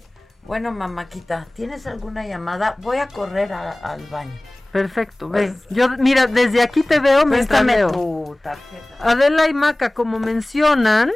Bueno, mamáquita, ¿tienes alguna llamada? Voy a correr al baño. Perfecto. Pues, Yo, mira, desde aquí te veo mientras veo. tu tarjeta. Adela y Maca, como mencionan,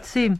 sí,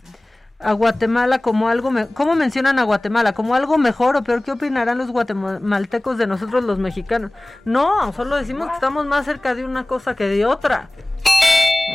a Guatemala como algo, ¿cómo mencionan a Guatemala? ¿Como algo mejor o peor? ¿Qué opinarán los guatemaltecos de nosotros los mexicanos? No, solo decimos que estamos más cerca de una cosa que de otra.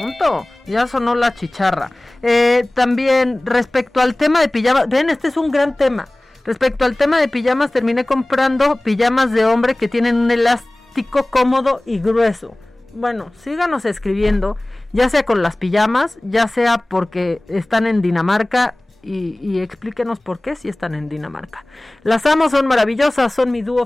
Punto. Ya sonó la chicharra. Eh, también respecto al tema de pijamas, ven, este es un gran tema. Respecto al tema de pijamas, terminé comprando pijamas de hombre que tienen un elástico cómodo y grueso. Bueno, síganos escribiendo ya sea con las pijamas, ya sea porque están en Dinamarca y, explíquenos por qué si están en Dinamarca. Las amo, son maravillosas, son mi dúo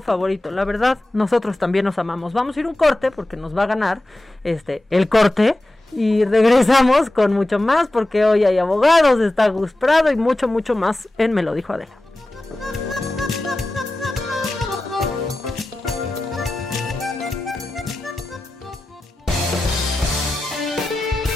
favorito. La verdad, nosotros también nos amamos. Vamos a ir un corte porque nos va a ganar este el corte y regresamos con mucho más porque hoy hay abogados, está Gus Prado y mucho mucho más en Me lo dijo Adela.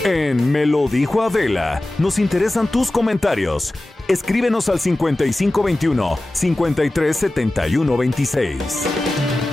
En Me lo dijo Adela, nos interesan tus comentarios. Escríbenos al 5521 537126.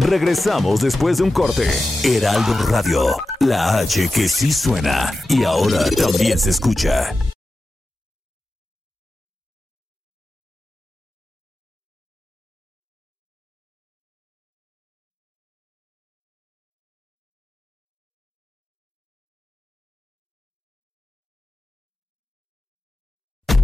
Regresamos después de un corte. Heraldo Radio, la H que sí suena y ahora también se escucha.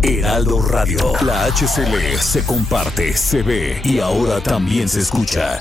Heraldo Radio. La HCL se comparte, se ve y ahora también se escucha.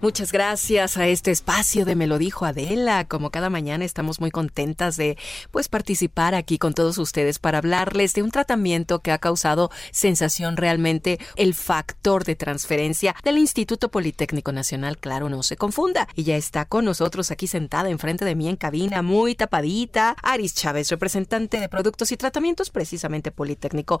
Muchas gracias a este espacio de Me lo dijo Adela. Como cada mañana estamos muy contentas de pues participar aquí con todos ustedes para hablarles de un tratamiento que ha causado sensación realmente el factor de transferencia del Instituto Politécnico Nacional, claro, no se confunda. Y ya está con nosotros aquí sentada enfrente de mí en cabina, muy tapadita, Aris Chávez, representante de productos y tratamientos precisamente Politécnico.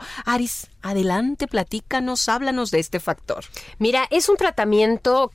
Aris, adelante, platícanos, háblanos de este factor. Mira, es un tratamiento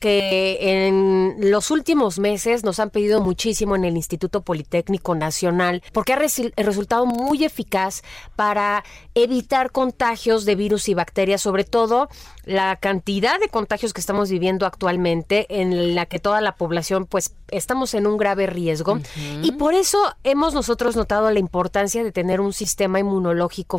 que en los últimos meses nos han pedido muchísimo en el Instituto Politécnico Nacional porque ha resultado muy eficaz para evitar contagios de virus y bacterias, sobre todo la cantidad de contagios que estamos viviendo actualmente en la que toda la población pues estamos en un grave riesgo. Y por eso hemos nosotros notado la importancia de tener un sistema inmunológico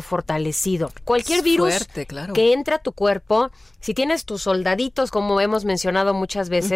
fortalecido. Cualquier virus que entra a tu cuerpo, si tienes tus soldaditos como hemos mencionado muchas veces,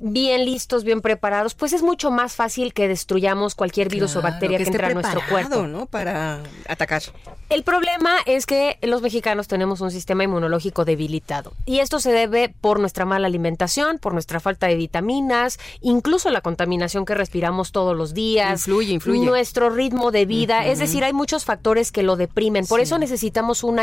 bien listos, bien preparados, pues es mucho más fácil que destruyamos cualquier virus o bacteria que, entra a nuestro cuerpo, ¿no? Para atacar. El problema es que los mexicanos tenemos un sistema inmunológico debilitado y esto se debe por nuestra mala alimentación, por nuestra falta de vitaminas, incluso la contaminación que respiramos todos los días. Influye, influye. Nuestro ritmo de vida. Es decir, hay muchos factores que lo deprimen. Por eso necesitamos una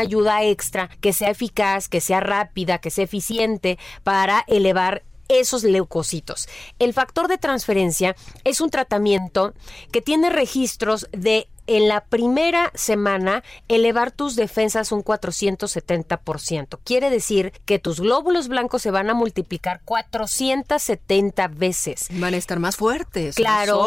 ayuda extra que sea eficaz, que sea rápida, que sea eficiente para elevar esos leucocitos. El factor de transferencia es un tratamiento que tiene registros de en la primera semana elevar tus defensas un 470%. Quiere decir que tus glóbulos blancos se van a multiplicar 470 veces. Van a estar más fuertes, claro, más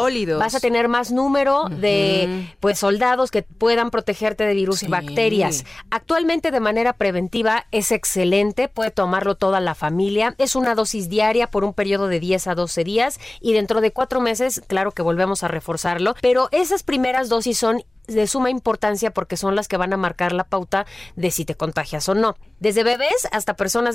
sólidos. Vas a tener más número de pues soldados que puedan protegerte de virus y bacterias. Actualmente de manera preventiva es excelente, puede tomarlo toda la familia. Es una dosis diaria por un periodo de 10 a 12 días y dentro de cuatro meses, claro que volvemos a reforzarlo, pero esas primeras dosis son de suma importancia porque son las que van a marcar la pauta de si te contagias o no. Desde bebés hasta personas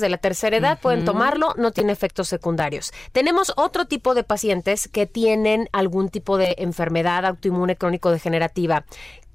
de la tercera edad pueden tomarlo, no tiene efectos secundarios. Tenemos otro tipo de pacientes que tienen algún tipo de enfermedad autoinmune crónico degenerativa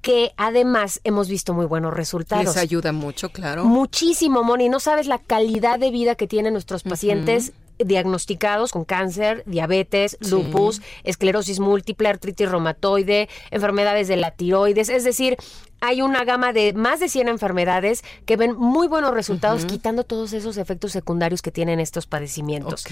que además hemos visto muy buenos resultados. Les ayuda mucho, claro. Muchísimo, Moni. No sabes la calidad de vida que tienen nuestros pacientes diagnosticados con cáncer, diabetes, lupus, esclerosis múltiple, artritis reumatoide, enfermedades de la tiroides, es decir, hay una gama de más de 100 enfermedades que ven muy buenos resultados quitando todos esos efectos secundarios que tienen estos padecimientos.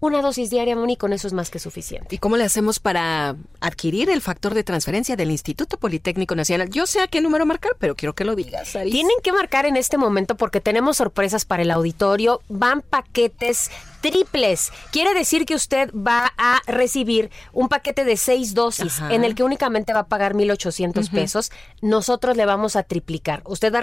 Una dosis diaria, Moni, con eso es más que suficiente. ¿Y cómo le hacemos para adquirir el factor de transferencia del Instituto Politécnico Nacional? Yo sé a qué número marcar, pero quiero que lo digas. Tienen que marcar en este momento porque tenemos sorpresas para el auditorio. Van paquetes triples. Quiere decir que usted va a recibir un paquete de seis dosis en el que únicamente va a pagar 1.800 pesos. Nosotros le vamos a triplicar. Usted va a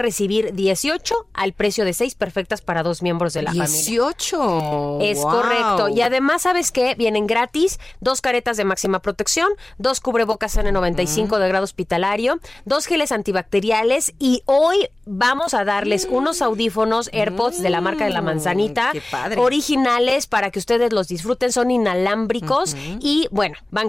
recibir 18 al precio de seis perfectas para dos miembros de la familia. 18. Es correcto. Y además, ¿sabes qué? Vienen gratis dos caretas de máxima protección, dos cubrebocas N95 de grado hospitalario, dos geles antibacteriales y hoy vamos a darles unos audífonos AirPods de la marca de la manzanita originales para que ustedes los disfruten, son inalámbricos y bueno, van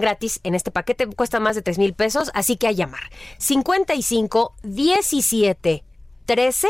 gratis en este paquete, cuesta más de 3 mil pesos, así que a llamar. 55 17 13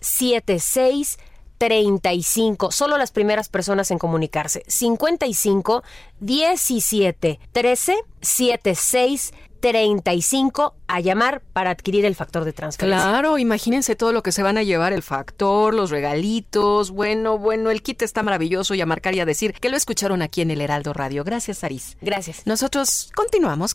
76 35. Solo las primeras personas en comunicarse. 55 17 13 76 35 a llamar para adquirir el factor de transferencia. Claro, imagínense todo lo que se van a llevar, el factor, los regalitos. Bueno, bueno, el kit está maravilloso y a marcar y a decir que lo escucharon aquí en el Heraldo Radio. Gracias, Aris. Gracias. Nosotros continuamos,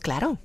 claro.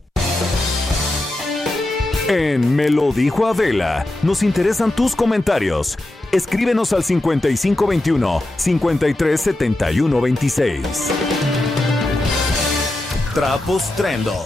En Me lo dijo Adela, nos interesan tus comentarios. Escríbenos al 5521 537126. Trapos Trendo.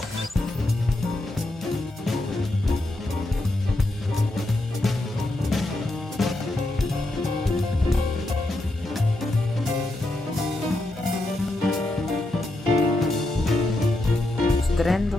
Trendo.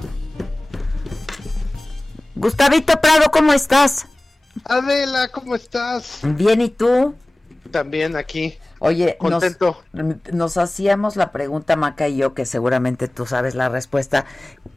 Gustavito Prado, ¿cómo estás? Adela, ¿cómo estás? Bien, ¿y tú? También aquí. Oye, contento. Nos, nos, hacíamos la pregunta, Maca y yo, que seguramente tú sabes la respuesta.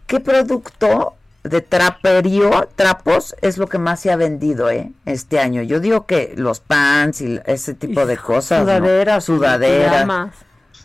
¿Qué producto de traperío, trapos, es lo que más se ha vendido eh, este año? Yo digo que los pants y ese tipo de cosas. Sudaderas. ¿no? Sudaderas.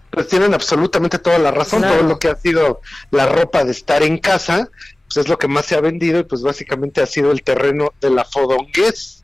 Pues tienen absolutamente toda la razón. Claro. Todo lo que ha sido la ropa de estar en casa, pues es lo que más se ha vendido y pues básicamente ha sido el terreno de la fodonguez.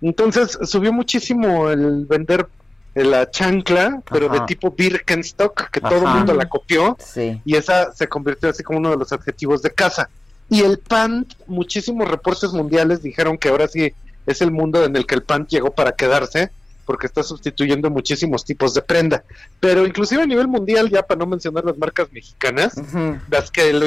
Entonces subió muchísimo el vender la chancla, pero Ajá. de tipo Birkenstock, que Ajá. todo el mundo la copió, sí. y esa se convirtió así como uno de los adjetivos de casa. Y el pant, muchísimos reportes mundiales dijeron que ahora sí es el mundo en el que el pant llegó para quedarse, porque está sustituyendo muchísimos tipos de prenda. Pero inclusive a nivel mundial, ya para no mencionar las marcas mexicanas, uh -huh. las que lo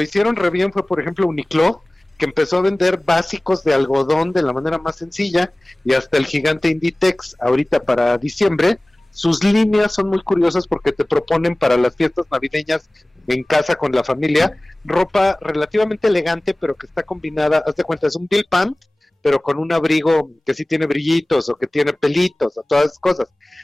hicieron re bien fue, por ejemplo, Uniqlo, que empezó a vender básicos de algodón de la manera más sencilla, y hasta el gigante Inditex, ahorita para diciembre, sus líneas son muy curiosas porque te proponen para las fiestas navideñas en casa con la familia ropa relativamente elegante, pero que está combinada, haz de cuenta, es un bill pant, pero con un abrigo que sí tiene brillitos o que tiene pelitos o todas esas cosas.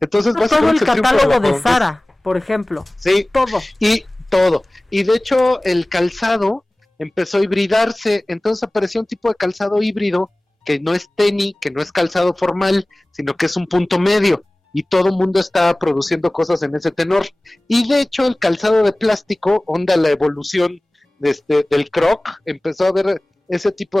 Entonces, no, todo el catálogo de, de Sara, por ejemplo. Sí, todo. Y todo. Y de hecho, el calzado empezó a hibridarse, entonces apareció un tipo de calzado híbrido que no es tenis, que no es calzado formal, sino que es un punto medio y todo el mundo está produciendo cosas en ese tenor. Y de hecho el calzado de plástico, onda la evolución de este, del croc, empezó a ver ese tipo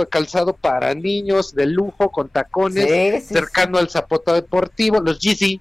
de calzado para niños de lujo, con tacones, sí, sí, cercano sí. al zapato deportivo, los Yeezy.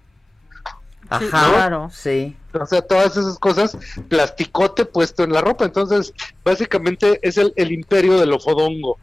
Ajá, ¿no? claro, sí. O sea, todas esas cosas, plasticote puesto en la ropa. Entonces, básicamente es el, el imperio del ofodongo.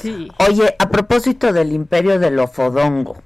Sí. Oye, a propósito del imperio del ofodongo,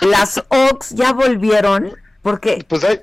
las Ox ya volvieron porque... Pues hay...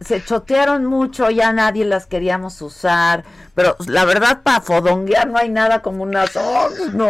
se chotearon mucho, ya nadie las queríamos usar, pero la verdad para fodonguear no hay nada como unas Ox, ¿no?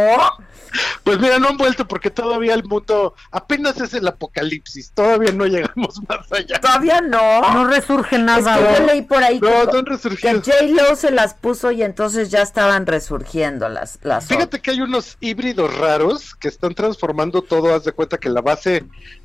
Pues mira, no han vuelto porque todavía el mundo apenas es el apocalipsis, todavía no llegamos más allá. Todavía no. No resurge nada. Es que yo leí por ahí no, que, no han resurgido. que J-Lo se las puso y entonces ya estaban resurgiendo las, las Fíjate que hay unos híbridos raros que están transformando todo, haz de cuenta que la base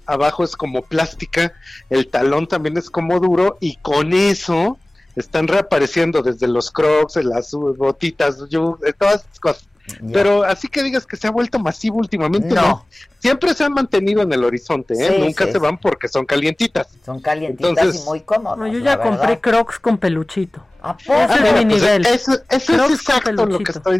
abajo es como plástica, el talón también es como duro y con eso están reapareciendo desde los crocs, las botitas, yo, todas estas cosas. Pero así que digas que se ha vuelto masivo últimamente, no. No. Siempre se han mantenido en el horizonte, ¿eh? Sí, Nunca sí, se sí. van porque son calientitas. Son calientitas Entonces- y muy cómodas. No, yo ya compré verdad. crocs con peluchito. ¿A poco? Ah, mi pues, nivel. Eso, es exacto lo que estoy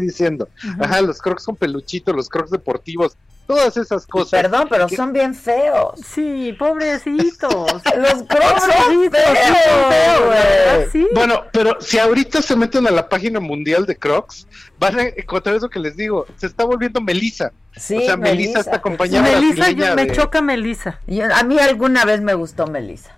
diciendo. Ajá, los crocs con peluchito, los crocs deportivos, todas esas cosas. Perdón, pero que- son bien feos. Sí, pobrecitos. Los crocs son Pobrecitos, sí, son feos, feos, sí. Bueno, pero si ahorita se meten a la página mundial de Crocs, van a encontrar eso que les digo, se está volviendo Melissa. Sí, o sea, Melissa, Melissa. esta compañía Melissa, yo- me de- choca Melissa. Yo- a mí alguna vez me gustó Melissa.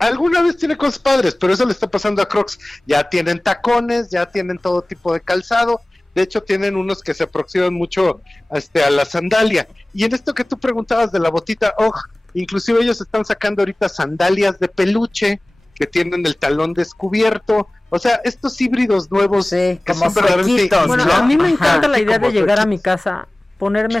Alguna vez tiene cosas padres, pero eso le está pasando a Crocs. Ya tienen tacones, ya tienen todo tipo de calzado. De hecho, tienen unos que se aproximan mucho este, a la sandalia. Y en esto que tú preguntabas de la botita, oh, inclusive ellos están sacando ahorita sandalias de peluche que tienen el talón descubierto. O sea, estos híbridos nuevos que como son verdaderamente Bueno, a mí me Ajá, encanta la sí, idea de llegar a mi casa, ponerme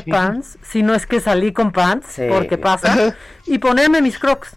pants, si no es que salí con pants, porque pasa, Ajá. y ponerme mis crocs.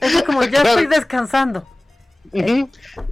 Es como ya Claro. estoy descansando.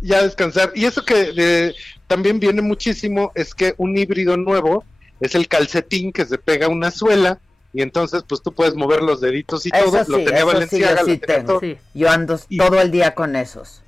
Ya descansar. Y eso que de- también viene muchísimo es que un híbrido nuevo es el calcetín que se pega a una suela y entonces pues tú puedes mover los deditos y todo. Lo tenía sí, Valenciaga, yo sí tengo. todo. Yo ando todo el día con esos.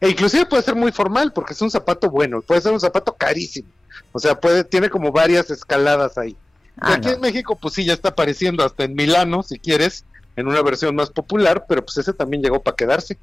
E inclusive puede ser muy formal porque es un zapato bueno, puede ser un zapato carísimo. O sea, puede tiene como varias escaladas ahí. Y Ah, aquí no. en México pues sí ya está apareciendo hasta en Milano si quieres, en una versión más popular, pero pues ese también llegó para quedarse.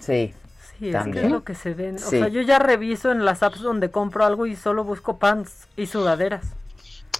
Sí. Sí, es que es lo que se ven. O sea, yo ya reviso en las apps donde compro algo y solo busco pants y sudaderas.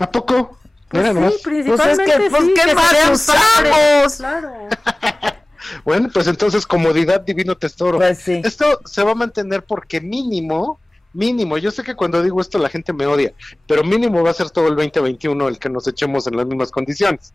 ¿A poco? Pues Mira sí, principalmente Pues es que, pues, sí, ¿qué que más usamos? Claro. Bueno, pues entonces comodidad divino tesoro. Pues sí. Esto se va a mantener porque mínimo, mínimo, yo sé que cuando digo esto la gente me odia, pero mínimo va a ser todo el 2021 el que nos echemos en las mismas condiciones.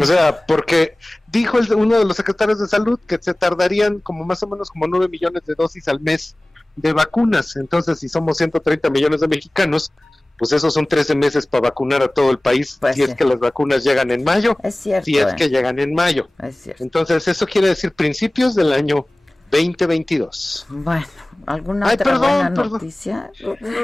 O sea, porque dijo el- uno de los secretarios de salud que se tardarían como más o menos como 9 millones de dosis al mes de vacunas. Entonces, si somos 130 millones de mexicanos, pues esos son 13 meses para vacunar a todo el país, si es que las vacunas llegan en mayo, Es cierto. si es eh. que llegan en mayo. Es cierto. Entonces, eso quiere decir principios del año 2022. Bueno, ¿alguna Ay, otra perdón, buena perdón. noticia?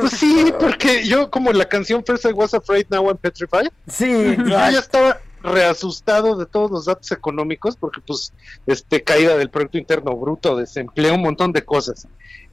Pues sí, porque yo como la canción First I Was Afraid, Now I'm Petrified, Sí, yo ya estaba reasustado de todos los datos económicos, porque pues este caída del Producto Interno Bruto, desempleo, un montón de cosas.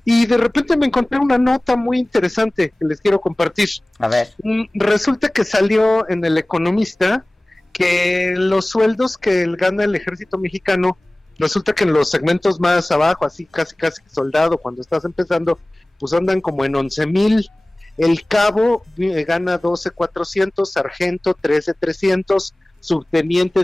Y de repente me encontré una nota muy interesante que les quiero compartir. A ver. Mm, Resulta que salió en El Economista que los sueldos que gana el ejército mexicano, resulta que en los segmentos más abajo, así casi casi soldado, cuando estás empezando, pues andan como en 11 mil. El cabo eh, gana 12,400, sargento 13,300, subteniente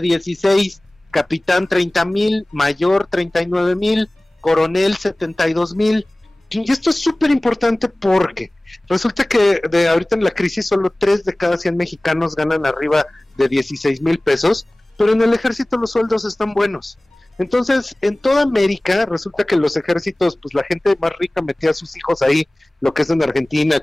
16, capitán 30 mil, mayor 39 mil, coronel 72 mil. Y esto es súper importante porque resulta que de ahorita en la crisis solo 3 de cada 100 mexicanos ganan arriba de 16 mil pesos, pero en el ejército los sueldos están buenos. Entonces, en toda América resulta que los ejércitos, pues la gente más rica metía a sus hijos ahí, lo que es en Argentina,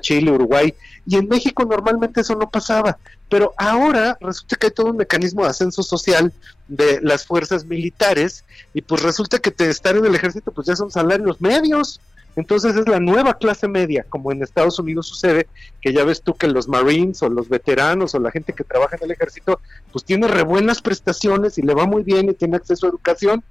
Chile, Uruguay, y en México normalmente eso no pasaba. Pero ahora resulta que hay todo un mecanismo de ascenso social de las fuerzas militares, y pues resulta que te estar en el ejército, pues ya son salarios medios. Entonces es la nueva clase media, como en Estados Unidos sucede, que ya ves tú que los Marines o los veteranos o la gente que trabaja en el ejército, pues tiene re buenas prestaciones y le va muy bien y tiene acceso a educación.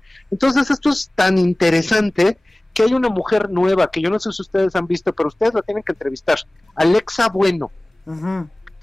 Entonces esto es tan interesante que hay una mujer nueva que yo no sé si ustedes han visto, pero ustedes la tienen que entrevistar, Alexa Bueno.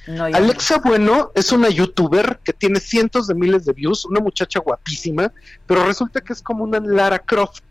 Alexa Bueno es una youtuber que tiene cientos de miles de views, una muchacha guapísima, pero resulta que es como una Lara Croft.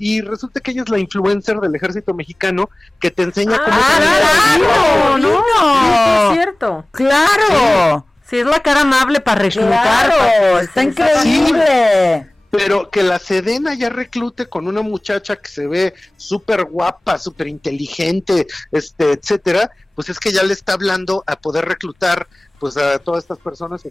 Y resulta que ella es la influencer del ejército mexicano que te enseña cómo... ¡Ah, claro! no, no, es cierto. ¡Claro! Sí, es la cara amable para reclutar. Claro, está increíble pero que la Sedena ya reclute con una muchacha que se ve súper guapa, súper inteligente, este, etcétera, pues es que ya le está hablando a poder reclutar pues a todas estas personas que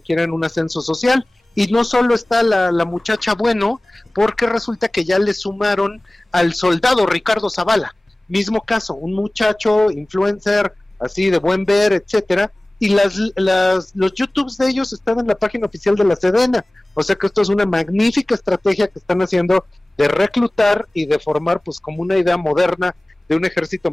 quieren un ascenso social. Y no solo está la, la muchacha bueno, porque resulta que ya le sumaron al soldado Ricardo Zavala, mismo caso, un muchacho influencer así de buen ver, etcétera, y las, las, los YouTubes de ellos están en la página oficial de la Sedena. O sea que esto es una magnífica estrategia que están haciendo de reclutar y de formar pues como una idea moderna de un ejército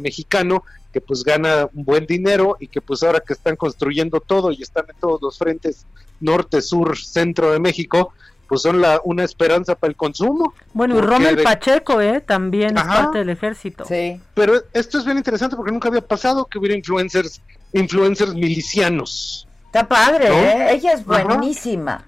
mexicano que pues gana un buen dinero y que pues ahora que están construyendo todo y están en todos los frentes norte, sur, centro de México, pues son la, una esperanza para el consumo. Bueno, y Rommel Pacheco, ¿eh? También es parte del ejército. Sí. Pero esto es bien interesante porque nunca había pasado que hubiera influencers influencers milicianos. Está padre, ¿eh? Ella es buenísima.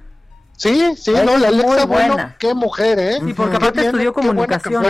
Sí, sí, no, la Alexa, bueno, qué mujer, ¿eh? Sí, porque aparte estudió comunicación.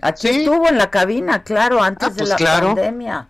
Aquí estuvo en la cabina, claro, antes ah, de pues la pandemia.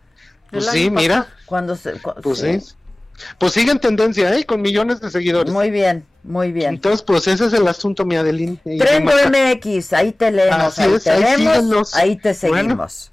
Pues sí, mira. Cuando se, pues sí. Pues sigue en tendencia, ¿eh? Con millones de seguidores. Muy bien, muy bien. Entonces, pues ese es el asunto, mi Adeline. Trendo MX, ahí te leemos, ahí, te leemos, ahí te seguimos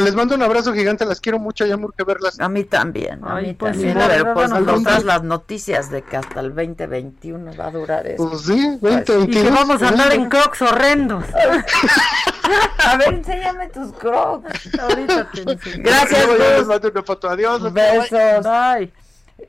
les mando un abrazo gigante, las quiero mucho, ya que verlas. A mí también, a mí pues también. a ver, pues nos las noticias de que hasta el 2021 va a durar eso. Pues sí, 2021. Y que vamos a andar en crocs horrendos. a ver, enséñame tus crocs. Ahorita te enseño. Gracias, Les mando una foto, adiós. Besos. Bye.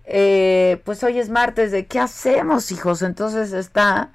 Eh, pues hoy es martes de ¿qué hacemos, hijos? Entonces está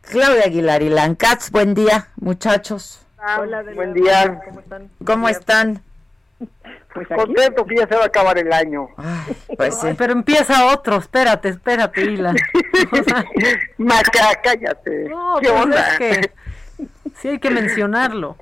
Claudia Aguilar y Lancats. Buen día, muchachos. Hola, buen día. ¿Cómo están? ¿Cómo están? Pues contento que ya se va a acabar el año. pues sí. pero empieza otro, espérate, espérate, Hila. Maca, cállate. No, ¿Qué pues onda? Es que sí hay que mencionarlo.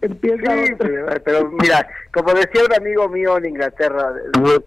Empieza otro. Pero, mira, como decía un amigo mío en Inglaterra,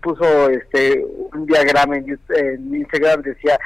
puso este un diagrama en, en Instagram, decía,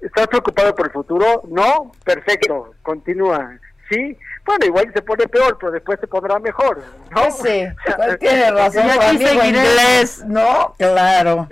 ¿estás preocupado por el futuro? No, perfecto, continúa. Sí, bueno, igual se pone peor, pero después se pondrá mejor. ¿no? Sí, tiene razón, inglés, ¿no? Claro.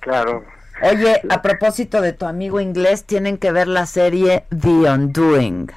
Claro. Oye, a propósito de tu amigo inglés, tienen que ver la serie The Undoing.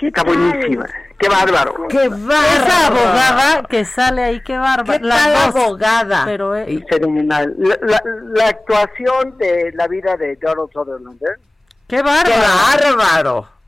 Está buenísima. Qué bárbaro. Qué bárbaro. Esa abogada que sale ahí, qué bárbaro. Qué la abogada. Pero, Fenomenal. La, la, actuación de la vida de Donald Sutherland. ¿eh? Qué bárbaro. Qué bárbaro.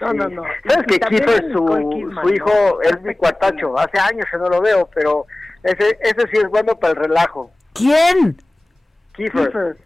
No, no, no. ¿Sabes que Kiefer, su, su hijo, es mi cuartacho? Hace años que no lo veo, pero ese, ese sí es bueno para el relajo. ¿Quién? Kiefer.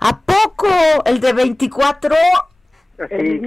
¿A poco? ¿El de 24? Sí,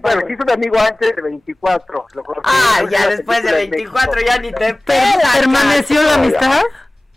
bueno, quiso un amigo antes de 24. ah, ya después de 24 ya ni te pela. ¿Permaneció la amistad?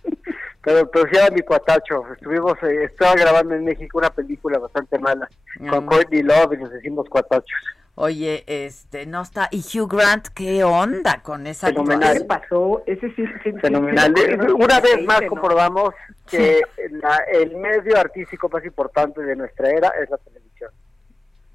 Pero, pero sí era mi cuatacho. Estuvimos, eh, estaba grabando en México una película bastante mala con Courtney Love y nos decimos cuatachos. Oye, este, no está. ¿Y Hugh Grant qué onda con esa Fenomenal. ¿Qué pasó? Ese sí, Fenomenal. Una vez más comprobamos que el medio artístico más importante de nuestra era es la televisión.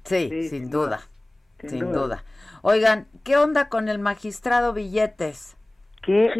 Sí, sin, duda. Sin, duda. Oigan, ¿qué onda con el magistrado Billetes? Qué,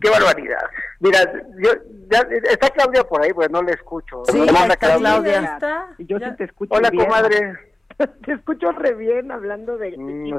qué barbaridad. Mira, yo, ya, está Claudia por ahí, pues no le escucho. Sí, está Claudia. Yo sí te escucho Hola, comadre. Te escucho re bien hablando de mm,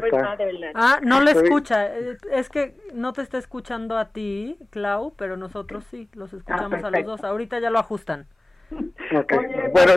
Ah, no le escucha. Eh, es que no te está escuchando a ti, Clau, pero nosotros sí, los escuchamos a los dos. Ahorita ya lo ajustan. Oye, bueno,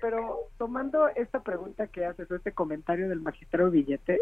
pero tomando esta pregunta que haces, este comentario del magistrado Billete,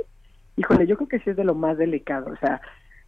híjole, yo creo que sí es de lo más delicado. O sea,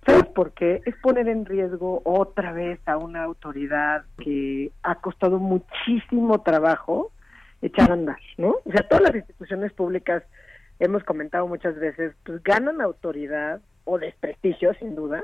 ¿Sabes por qué? Es poner en riesgo otra vez a una autoridad que ha costado muchísimo trabajo echar a andar, ¿no? O sea, todas las instituciones públicas, hemos comentado muchas veces, pues ganan autoridad o desprestigio, sin duda,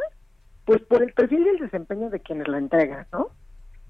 pues por el perfil y el desempeño de quienes la entregan, ¿no?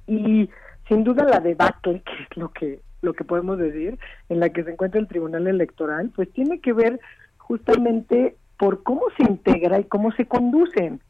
Y sin duda la debacle, que es lo que, lo que podemos decir, en la que se encuentra el Tribunal Electoral, pues tiene que ver justamente por cómo se integra y cómo se conducen,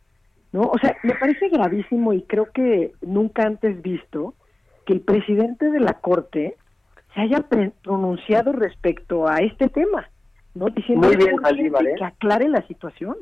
¿no? O sea, me parece gravísimo y creo que nunca antes visto que el presidente de la Corte se haya pronunciado respecto a este tema, ¿no? Diciendo muy bien, ¿eh? que aclare la situación.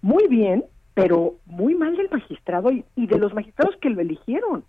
Muy bien, pero muy mal del magistrado y, de los magistrados que lo eligieron.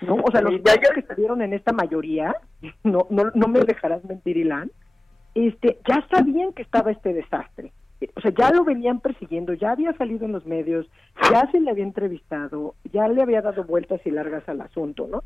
¿no? O sea, los que estuvieron en esta mayoría, no, no, no me dejarás mentir, Ilan, este, ya sabían que estaba este desastre. O sea, ya lo venían persiguiendo, ya había salido en los medios, ya se le había entrevistado, ya le había dado vueltas y largas al asunto, ¿no?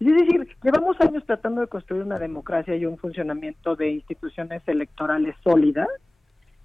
Es decir, llevamos años tratando de construir una democracia y un funcionamiento de instituciones electorales sólidas,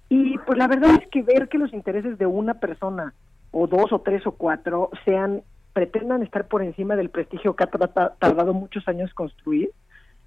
y pues la verdad es que ver que los intereses de una persona, o dos, o tres, o cuatro, sean, pretendan estar por encima del prestigio que ha tardado muchos años construir,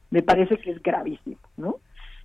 me parece que es gravísimo, ¿no?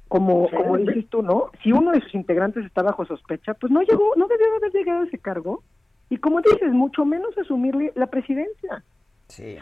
Como, como dices tú, ¿no? Si uno de sus integrantes está bajo sospecha, pues no llegó, no debió haber llegado a ese cargo. Y como dices, mucho menos asumirle la presidencia. Sí.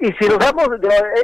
Y si lo damos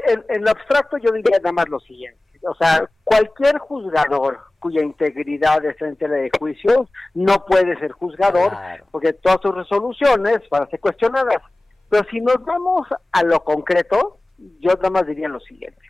en, en, lo abstracto, yo diría nada más lo siguiente. O sea, cualquier juzgador cuya integridad está en tela de juicio no puede ser juzgador porque todas sus resoluciones van a ser cuestionadas. Pero si nos vamos a lo concreto, yo nada más diría lo siguiente.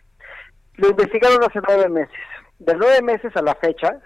Lo investigaron hace nueve meses de nueve meses a la fecha,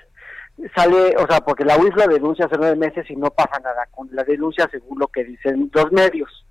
sale, o sea, porque la UIS la denuncia hace nueve meses y no pasa nada con la denuncia según lo que dicen los medios.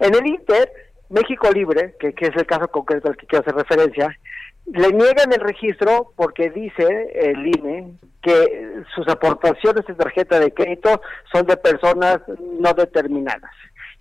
En el Inter, México Libre, que, que, es el caso concreto al que quiero hacer referencia, le niegan el registro porque dice el INE que sus aportaciones de tarjeta de crédito son de personas no determinadas.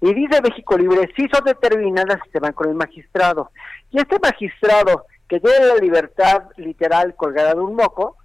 Y dice México Libre, sí son determinadas y se van con el magistrado. Y este magistrado que tiene la libertad literal colgada de un moco,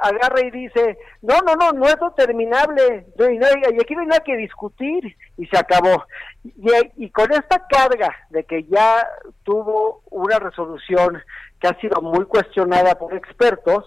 agarra y dice, no, no, no, no es determinable, y aquí no hay nada que discutir, y se acabó. Y, y, con esta carga de que ya tuvo una resolución que ha sido muy cuestionada por expertos,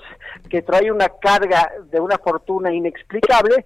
que trae una carga de una fortuna inexplicable,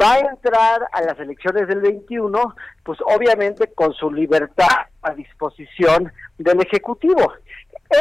va a entrar a las elecciones del 21, pues obviamente con su libertad a disposición del Ejecutivo.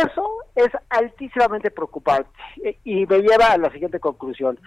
Eso es altísimamente preocupante y me lleva a la siguiente conclusión.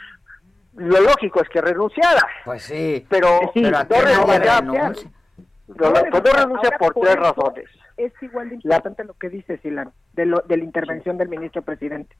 Lo lógico es que renunciara. Pues sí. Pero, no, renuncia, no renuncia por tres razones. Es igual de importante lo que dice Silan, de, lo, de la intervención del ministro presidente.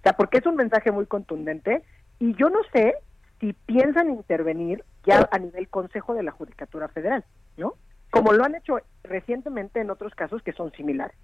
O sea, porque es un mensaje muy contundente y yo no sé si piensan intervenir ya a nivel Consejo de la Judicatura Federal, ¿no? Como lo han hecho recientemente en otros casos que son similares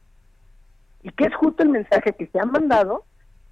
y que es justo el mensaje que se ha mandado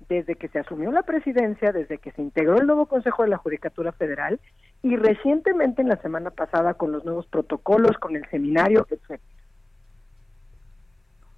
desde que se asumió la presidencia, desde que se integró el nuevo Consejo de la Judicatura Federal y recientemente en la semana pasada con los nuevos protocolos, con el seminario, etc.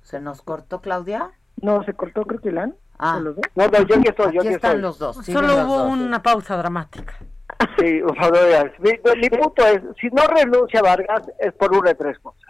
¿Se nos cortó, Claudia? No, se cortó, creo que Lan. Ah. No, no, yo aquí estoy, yo aquí, están los dos. Solo hubo una pausa dramática. Sí, o sea, mi, mi punto es, si no renuncia Vargas es por una de tres cosas.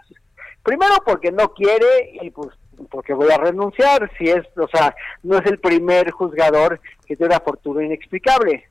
Primero porque no quiere y pues porque voy a renunciar, si es, o sea, no es el primer juzgador que tiene una fortuna inexplicable.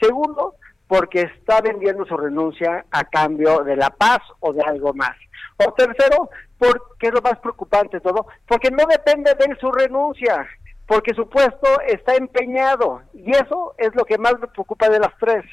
Segundo, porque está vendiendo su renuncia a cambio de la paz o de algo más. O tercero, porque es lo más preocupante de todo, porque no depende de su renuncia, porque su puesto está empeñado. Y eso es lo que más me preocupa de las tres.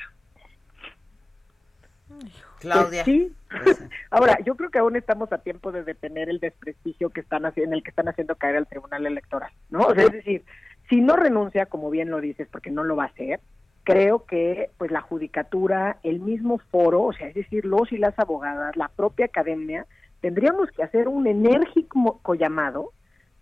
Claudia. sí. Ahora, yo creo que aún estamos a tiempo de detener el desprestigio que están haciendo, en el que están haciendo caer al Tribunal Electoral, ¿no? O sea, es decir, si no renuncia, como bien lo dices, porque no lo va a hacer, creo que pues la judicatura, el mismo foro, o sea, es decir, los y las abogadas, la propia academia, tendríamos que hacer un enérgico llamado,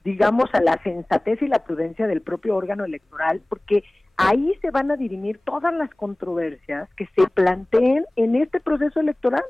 digamos, a la sensatez y la prudencia del propio órgano electoral, porque ahí se van a dirimir todas las controversias que se planteen en este proceso electoral.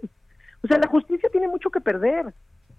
O sea, la justicia tiene mucho que perder.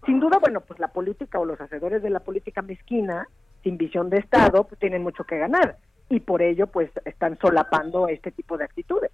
Sin duda, bueno, pues la política o los hacedores de la política mezquina, sin visión de Estado, pues tienen mucho que ganar. Y por ello, pues están solapando este tipo de actitudes.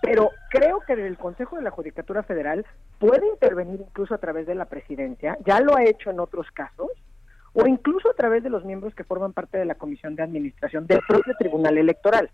Pero creo que el Consejo de la Judicatura Federal puede intervenir incluso a través de la presidencia, ya lo ha hecho en otros casos, o incluso a través de los miembros que forman parte de la Comisión de Administración del propio Tribunal Electoral.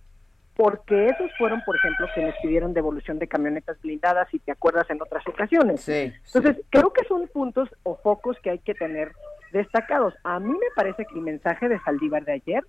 Porque esos fueron, por ejemplo, quienes pidieron devolución de camionetas blindadas, si te acuerdas, en otras ocasiones. Sí, Entonces, creo que son puntos o focos que hay que tener destacados. A mí me parece que el mensaje de Saldívar de ayer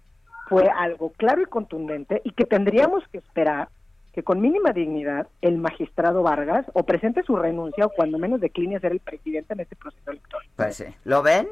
fue algo claro y contundente y que tendríamos que esperar que con mínima dignidad el magistrado Vargas o presente su renuncia o cuando menos decline a ser el presidente en este proceso electoral. Pues sí. ¿Lo ven?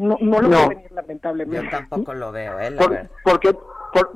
No, no lo no. venir, lamentablemente. Yo tampoco lo veo, ¿eh? porque,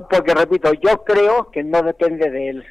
porque, repito, yo creo que no depende de él.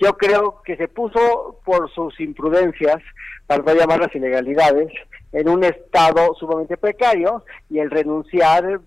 Yo creo que se puso por sus imprudencias, para no llamar las ilegalidades, en un estado sumamente precario y el renunciar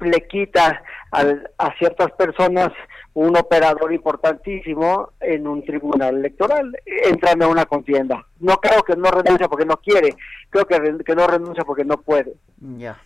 le quita a ciertas personas un operador importantísimo en un tribunal electoral, entrando a una contienda. No creo que no renuncia porque no quiere, creo que, que no renuncia porque no puede. Ya.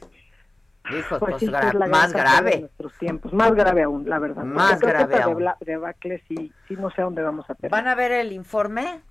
Hijo, pues, pues más grave. nuestros tiempos, más grave aún, la verdad. Más grave aún. De Bacle, sí, sí, no sé a dónde vamos a perder. ¿Van a ver el informe?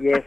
Yes.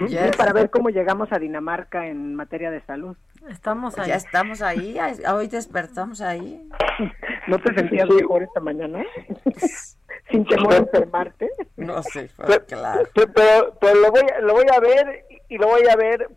Yes. para ver cómo llegamos a Dinamarca en materia de salud. Estamos ahí. Ya estamos ahí, hoy despertamos ahí. ¿No te sentías mejor esta mañana? Sin temor a enfermarte. No sé, pero, claro. Pero, pero, lo, voy, lo voy a ver y lo voy a ver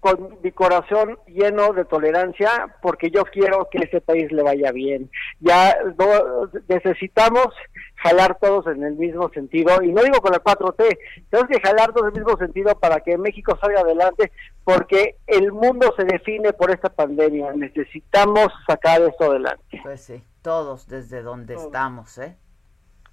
con mi corazón lleno de tolerancia porque yo quiero que ese país le vaya bien. Ya no, necesitamos jalar todos en el mismo sentido, y no digo con la 4T, tenemos que jalar todos en el mismo sentido para que México salga adelante, porque el mundo se define por esta pandemia, necesitamos sacar esto adelante. Pues sí, todos desde donde estamos, ¿eh?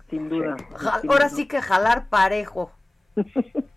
Sin duda. ahora sí que jalar parejo.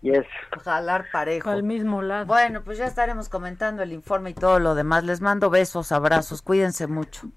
Yes. Jalar parejo. Al mismo lado. Bueno, pues ya estaremos comentando el informe y todo lo demás. Les mando besos, abrazos, cuídense mucho.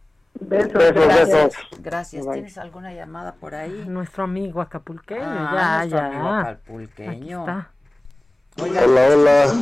Besos, gracias. Gracias. ¿Tienes alguna llamada por ahí? Nuestro amigo acapulqueño, ah, ya, ya. Amigo acapulqueño. Hola, hola.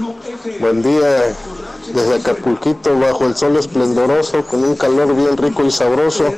Buen día. Desde Acapulquito, bajo el sol esplendoroso, con un calor bien rico y sabroso.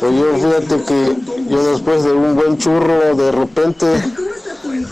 Pues yo fíjate que yo después de un buen churro, de repente,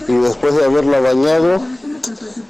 y después de haberla bañado,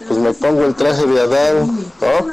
pues me pongo el traje de Adán, ¿no?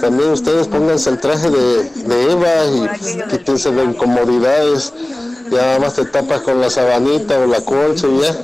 También ustedes pónganse el traje de, Eva y quítense de incomodidades. Ya nada más te tapas con la sabanita o la colcha y ya.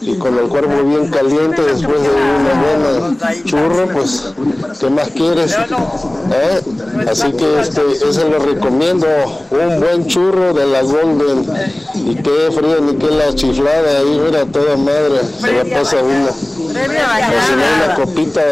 Y con el cuerpo bien caliente después de una buena churro, pues, ¿qué más quieres? ¿Eh? Así que este, eso lo recomiendo, un buen churro de la Golden. Y qué frío, ni qué la chiflada ahí, mira, toda madre, se la pasa una. O una copita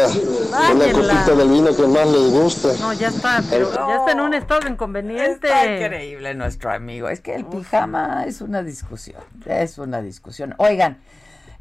una copita del vino que más les gusta. No, ya está, pero ya está en un estado inconveniente. Está increíble nuestro amigo. Es que el pijama es una discusión. Es una discusión. Oigan,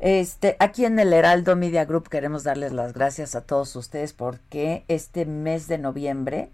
este, aquí en el Heraldo Media Group queremos darles las gracias a todos ustedes porque este mes de noviembre,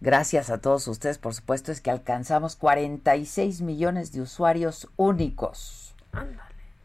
gracias a todos ustedes, por supuesto, es que alcanzamos 46 millones de usuarios únicos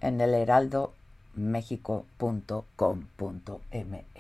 en el heraldomexico.com.mx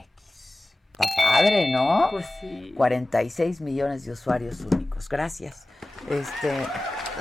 padre, ¿no? Pues sí. 46 millones de usuarios únicos. Gracias. Este,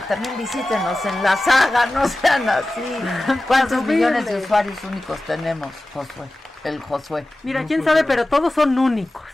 también visítenos en la saga, no sean así. ¿Cuántos millones de usuarios únicos tenemos, Josué? El Josué. Mira, quién sabe, pero todos son únicos.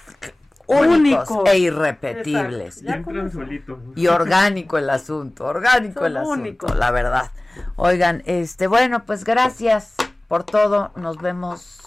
Únicos e irrepetibles. Y, y, orgánico el asunto, orgánico el asunto, la verdad. Oigan, este, bueno, pues gracias por todo. Nos vemos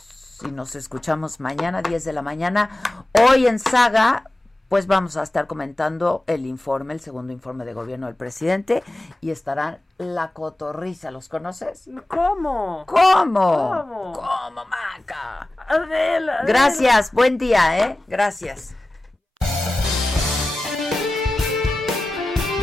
y nos escuchamos mañana, 10 de la mañana. Hoy en Saga, pues vamos a estar comentando el informe, el segundo informe de gobierno del presidente, y estarán la cotorriza. ¿Los conoces? ¿Cómo? ¿Cómo? ¿Cómo? ¿Cómo, Maca? Adela, Gracias, buen día, ¿eh? Gracias.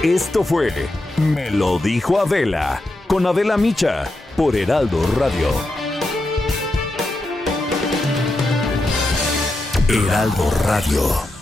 Esto fue Me lo dijo Adela, con Adela Micha, por Heraldo Radio. Heraldo Radio.